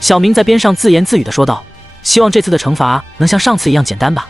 小明在边上自言自语地说道：“希望这次的惩罚能像上次一样简单吧。”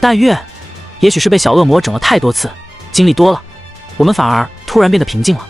但愿。也许是被小恶魔整了太多次，经历多了，我们反而突然变得平静了。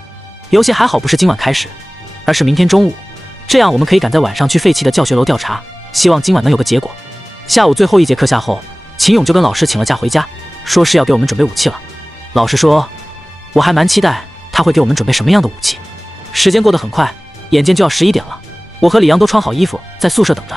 游戏还好不是今晚开始，而是明天中午，这样我们可以赶在晚上去废弃的教学楼调查，希望今晚能有个结果。下午最后一节课下后，秦勇就跟老师请了假回家，说是要给我们准备武器了。老师说。我还蛮期待他会给我们准备什么样的武器。时间过得很快，眼见就要十一点了，我和李阳都穿好衣服在宿舍等着。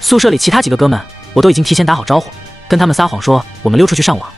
宿舍里其他几个哥们，我都已经提前打好招呼，跟他们撒谎说我们溜出去上网。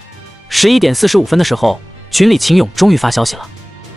十一点四十五分的时候，群里秦勇终于发消息了：“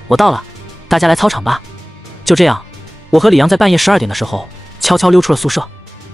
我到了，大家来操场吧。”就这样，我和李阳在半夜十二点的时候悄悄溜出了宿舍。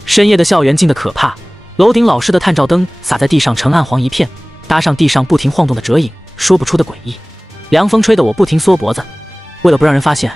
深夜的校园静得可怕，楼顶老式的探照灯洒在地上呈暗黄一片，搭上地上不停晃动的折影，说不出的诡异。凉风吹得我不停缩脖子，为了不让人发现，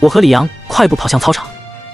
我和李阳快步跑向操场。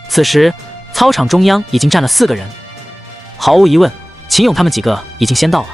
此时，操场中央已经站了四个人。毫无疑问，秦勇他们几个已经先到了。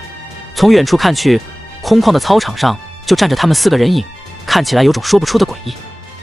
从远处看去，空旷的操场上就站着他们四个人影，看起来有种说不出的诡异。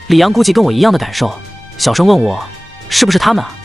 李阳估计跟我一样的感受，小声问我：“是不是他们啊？”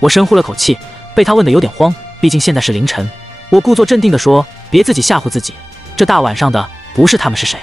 我深呼了口气，被他问的有点慌，毕竟现在是凌晨。我故作镇定地说：“别自己吓唬自己，这大晚上的，不是他们是谁？”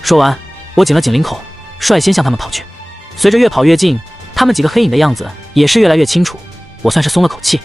说完。我紧了紧领口，率先向他们跑去。随着越跑越近，他们几个黑影的样子也是越来越清楚。我算是松了口气。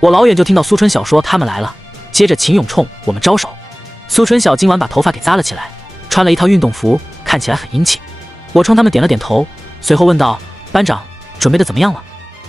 我老远就听到苏春晓说他们来了，接着秦勇冲我们招手。苏春晓今晚把头发给扎了起来，穿了一套运动服，看起来很英气。我冲他们点了点头，随后问道：“班长，准备的怎么样了？”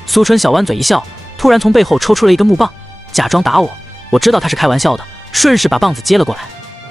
苏春晓弯嘴一笑，突然从背后抽出了一根木棒，假装打我。我知道他是开玩笑的，顺势把棒子接了过来。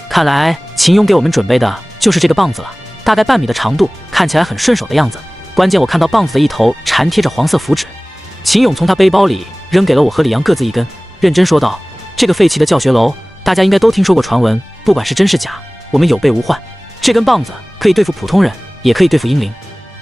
看来秦勇给我们准备的就是这个棒子了。大概半米的长度，看起来很顺手的样子。关键我看到棒子的一头缠贴着黄色符纸。秦勇从他背包里扔给了我和李阳各自一根，认真说道：“这个废弃的教学楼，大家应该都听说过传闻，不管是真是假，我们有备无患。这根棒子可以对付普通人，也可以对付阴灵。”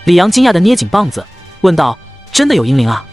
李阳惊讶地捏紧棒子，问道：“真的有阴灵啊？”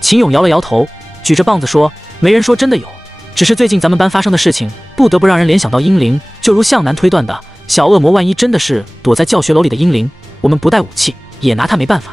秦勇摇了摇头，举着棒子说：“没人说真的有，只是最近咱们班发生的事情，不得不让人联想到阴灵。就如向南推断的。”小恶魔万一真的是躲在教学楼里的阴灵，我们不带武器也拿他没办法。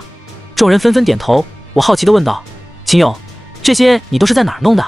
众人纷纷点头。我好奇地问道：“秦勇，这些你都是在哪儿弄的？”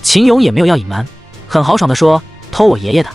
秦勇也没有要隐瞒，很豪爽地说：“偷我爷爷的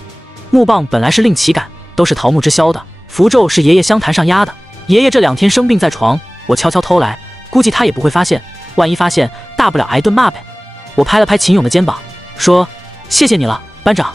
木棒，本来是令旗杆，都是桃木之削的。符咒是爷爷香坛上压的。爷爷这两天生病在床，我悄悄偷来，估计他也不会发现。万一发现，大不了挨顿骂呗。”我拍了拍秦勇的肩膀，说：“谢谢你了，班长。”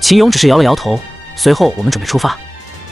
秦勇只是摇了摇头。随后我们准备出发。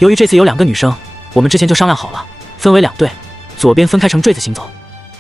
由于这次有两个女生，我们之前就商量好了，分为两队，左边分开成坠子行走。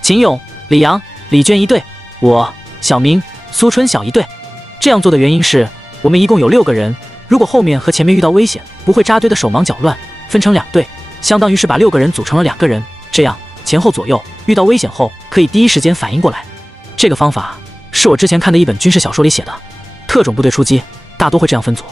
秦勇、李阳、李娟一队，我、小明、苏春晓一队。这样做的原因是，我们一共有六个人，如果后面和前面遇到危险，不会扎堆的手忙脚乱。分成两队，相当于是把六个人组成了两个人，这样前后左右遇到危险后可以第一时间反应过来。这个方法是我之前看的一本军事小说里写的，特种部队出击大多会这样分组。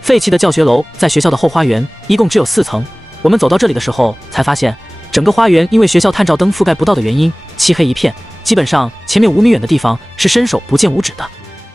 废弃的教学楼在学校的后花园，一共只有四层。我们走到这里的时候，才发现整个花园因为学校探照灯覆盖不到的原因，漆黑一片。基本上前面五米远的地方是伸手不见五指的。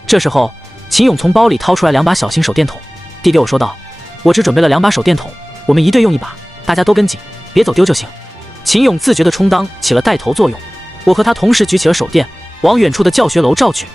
这时候，秦勇从包里掏出来两把小型手电筒，递给我说道：“我只准备了两把手电筒，我们一队用一把，大家都跟紧，别走丢就行。”秦勇自觉地充当起了带头作用。我和他同时举起了手电，往远处的教学楼照去。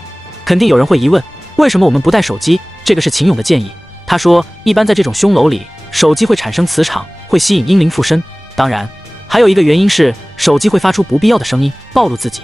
肯定有人会疑问。为什么我们不带手机？这个是秦勇的建议。他说，一般在这种凶楼里，手机会产生磁场，会吸引阴灵附身。当然，还有一个原因是手机会发出不必要的声音，暴露自己。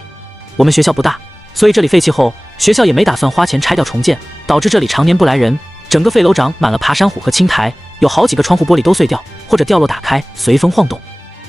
我们学校不大，所以这里废弃后，学校也没打算花钱拆掉重建，导致这里常年不来人。整个废楼长满了爬山虎和青苔，有好几个窗户玻璃都碎掉，或者掉落打开，随风晃动。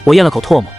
我咽了口唾沫，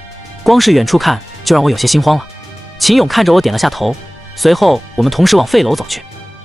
光是远处看就让我有些心慌了。秦勇看着我点了下头，随后我们同时往废楼走去。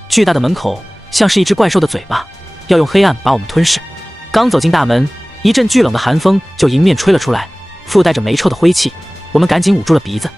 巨大的门口像是一只怪兽的嘴巴，要用黑暗把我们吞噬。刚走进大门，一阵巨冷的寒风就迎面吹了出来，附带着霉臭的灰气。我们赶紧捂住了鼻子。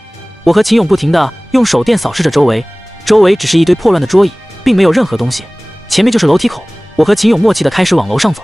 我和秦勇不停地用手电扫视着周围，周围只是一堆破乱的桌椅，并没有任何东西。前面就是楼梯口，我和秦勇默契地开始往楼上走。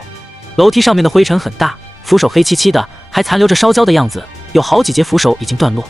楼梯上面的灰尘很大，扶手黑漆漆的，还残留着烧焦的样子，有好几节扶手已经断落。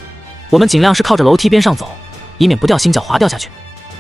我们尽量是靠着楼梯边上走，以免不掉心脚滑掉下去。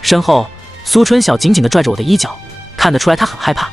身后，苏春晓紧紧地拽着我的衣角，看得出来他很害怕。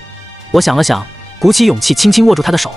我想了想，鼓起勇气轻轻握住他的手，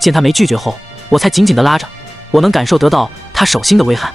见他没拒绝后，我才紧紧地拉着。我能感受得到他手心的微汗。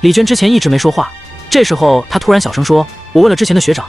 李娟之前一直没说话，这时候她突然小声说：“我问了之前的学长，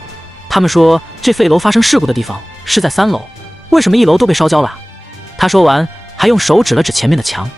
他们说这废楼发生事故的地方是在三楼，为什么一楼都被烧焦了？”她说完，还用手指了指前面的墙。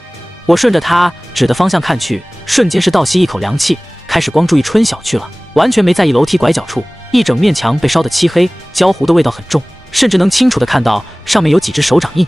我顺着他指的方向看去，瞬间是倒吸一口凉气，开始光注意春晓去了，完全没在意楼梯拐角处一整面墙被烧得漆黑，焦糊的味道很重，甚至能清楚的看到上面有几只手掌印。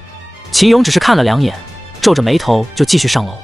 秦勇只是看了两眼，皱着眉头就继续上楼。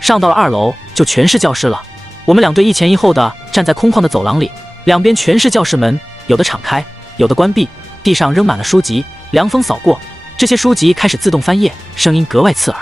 上到了二楼，就全是教室了。我们两队一前一后的站在空旷的走廊里，两边全是教室门，有的敞开，有的关闭，地上扔满了书籍，凉风扫过，这些书籍开始自动翻页，声音格外刺耳。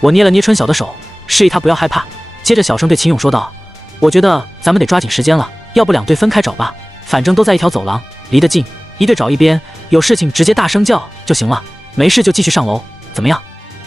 我捏了捏春晓的手，示意她不要害怕，接着小声对秦勇说道：“我觉得咱们得抓紧时间了，要不两队分开找吧，反正都在一条走廊，离得近，一队找一边，有事情直接大声叫就行了，没事就继续上楼，怎么样？”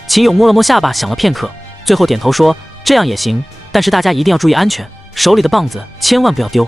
秦勇摸了摸下巴，想了片刻，最后点头说：“这样也行，但是大家一定要注意安全，手里的棒子千万不要丢。”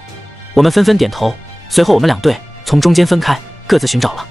我们纷纷点头，随后我们两队从中间分开，各自寻找了。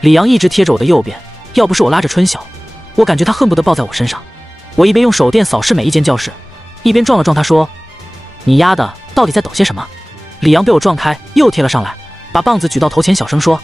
李阳一直贴着我的右边，要不是我拉着春晓，我感觉他恨不得抱在我身上。我一边用手电扫视每一间教室，一边撞了撞他，说：“你丫的，到底在抖些什么？”李阳被我撞开，又贴了上来，把棒子举到头前，小声说：“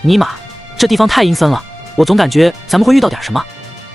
尼玛，这地方太阴森了，我总感觉咱们会遇到点什么。”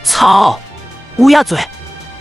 操！乌鸦嘴！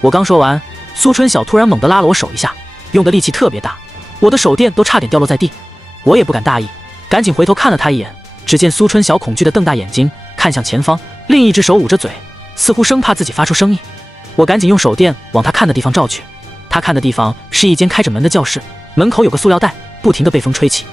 我刚说完，苏春晓突然猛地拉了我手一下，用的力气特别大，我的手电都差点掉落在地。我也不敢大意，赶紧回头看了他一眼，只见苏春晓恐惧的瞪大眼睛，看向前方，另一只手捂着嘴，似乎生怕自己发出声音。我赶紧用手电往他看的地方照去，他看的地方是一间开着门的教室，门口有个塑料袋，不停的被风吹起。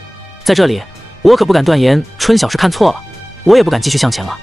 在这里，我可不敢断言春晓是看错了，我也不敢继续向前了，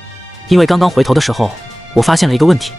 因为刚刚回头的时候，我发现了一个问题。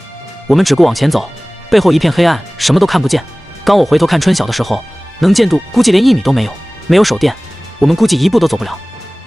我们只顾往前走，背后一片黑暗，什么都看不见。刚我回头看春晓的时候，能见度估计连一米都没有，没有手电，我们估计一步都走不了。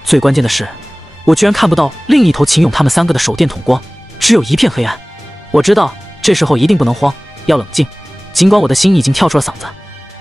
最关键的是，我居然看不到另一头秦勇他们三个的手电筒光，只有一片黑暗。我知道。这时候一定不能慌，要冷静。尽管我的心已经跳出了嗓子，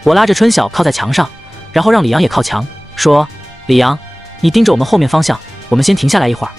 我拉着春晓靠在墙上，然后让李阳也靠墙，说：“李阳，你盯着我们后面方向，我们先停下来一会儿。”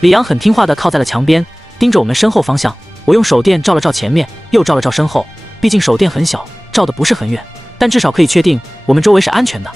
李阳很听话的靠在了墙边，盯着我们身后方向。我用手电照了照前面，又照了照身后，毕竟手电很小，照的不是很远，但至少可以确定我们周围是安全的。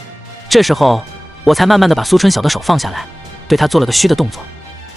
这时候，我才慢慢的把苏春晓的手放下来，对他做了个虚的动作。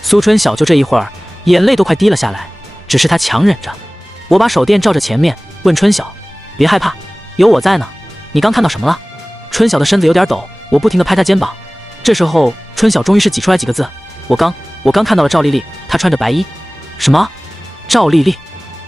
苏春晓就这一会儿，眼泪都快滴了下来，只是他强忍着。我把手电照着前面，问春晓：“别害怕，有我在呢。你刚看到什么了？”春晓的身子有点抖，我不停地拍他肩膀。这时候，春晓终于是挤出来几个字：“我刚，我刚看到了赵丽丽，她穿着白衣。”什么？赵丽丽？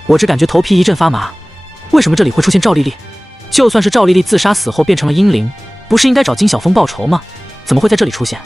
我只感觉头皮一阵发麻。为什么这里会出现赵丽丽？就算是赵丽丽自杀死后变成了阴灵，不是应该找金晓峰报仇吗？怎么会在这里出现？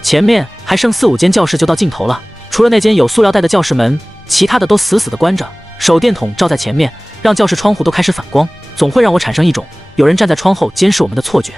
前面还剩四五间教室就到尽头了，除了那间有塑料袋的教室门，其他的都死死的关着。手电筒照在前面，让教室窗户都开始反光，总会让我产生一种有人站在窗后监视我们的错觉。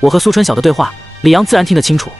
我和苏春晓的对话，李阳自然听得清楚，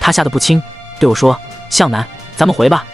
他吓得不轻，对我说：“向南，咱们回吧，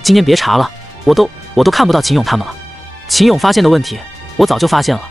今天别查了，我都我都看不到秦勇他们了。”秦勇发现的问题，我早就发现了，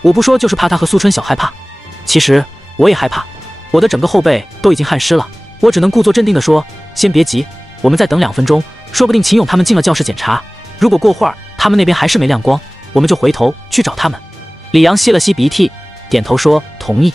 我不说就是怕他和苏春晓害怕。其实我也害怕，我的整个后背都已经汗湿了，我只能故作镇定地说：“先别急，我们再等两分钟，说不定秦勇他们进了教室检查，如果过会儿。”他们那边还是没亮光，我们就回头去找他们。李阳吸了吸鼻涕，点头说同意。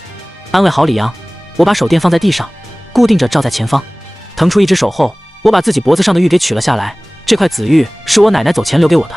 安慰好李阳，我把手电放在地上，固定着照在前方。腾出一只手后，我把自己脖子上的玉给取了下来。这块紫玉是我奶奶走前留给我的。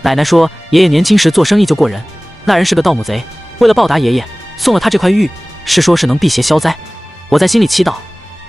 奶奶说，爷爷年轻时做生意就过人，那人是个盗墓贼，为了报答爷爷，送了他这块玉，是说是能辟邪消灾。我在心里祈祷，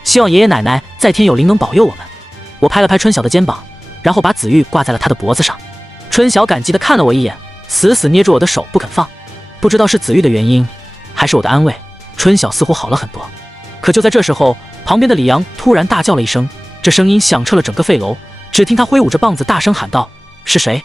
希望爷爷奶奶在天有灵能保佑我们。我拍了拍春晓的肩膀，然后把紫玉挂在了他的脖子上。春晓感激地看了我一眼，死死捏住我的手不肯放。不知道是紫玉的原因，还是我的安慰，春晓似乎好了很多。可就在这时候，旁边的李阳突然大叫了一声，这声音响彻了整个废楼。只听他挥舞着棒子，大声喊道：“是谁？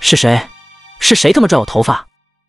是谁？是谁他妈拽我头发？”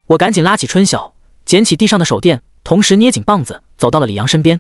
我赶紧拉起春晓，捡起地上的手电，同时捏紧棒子，走到了李阳身边。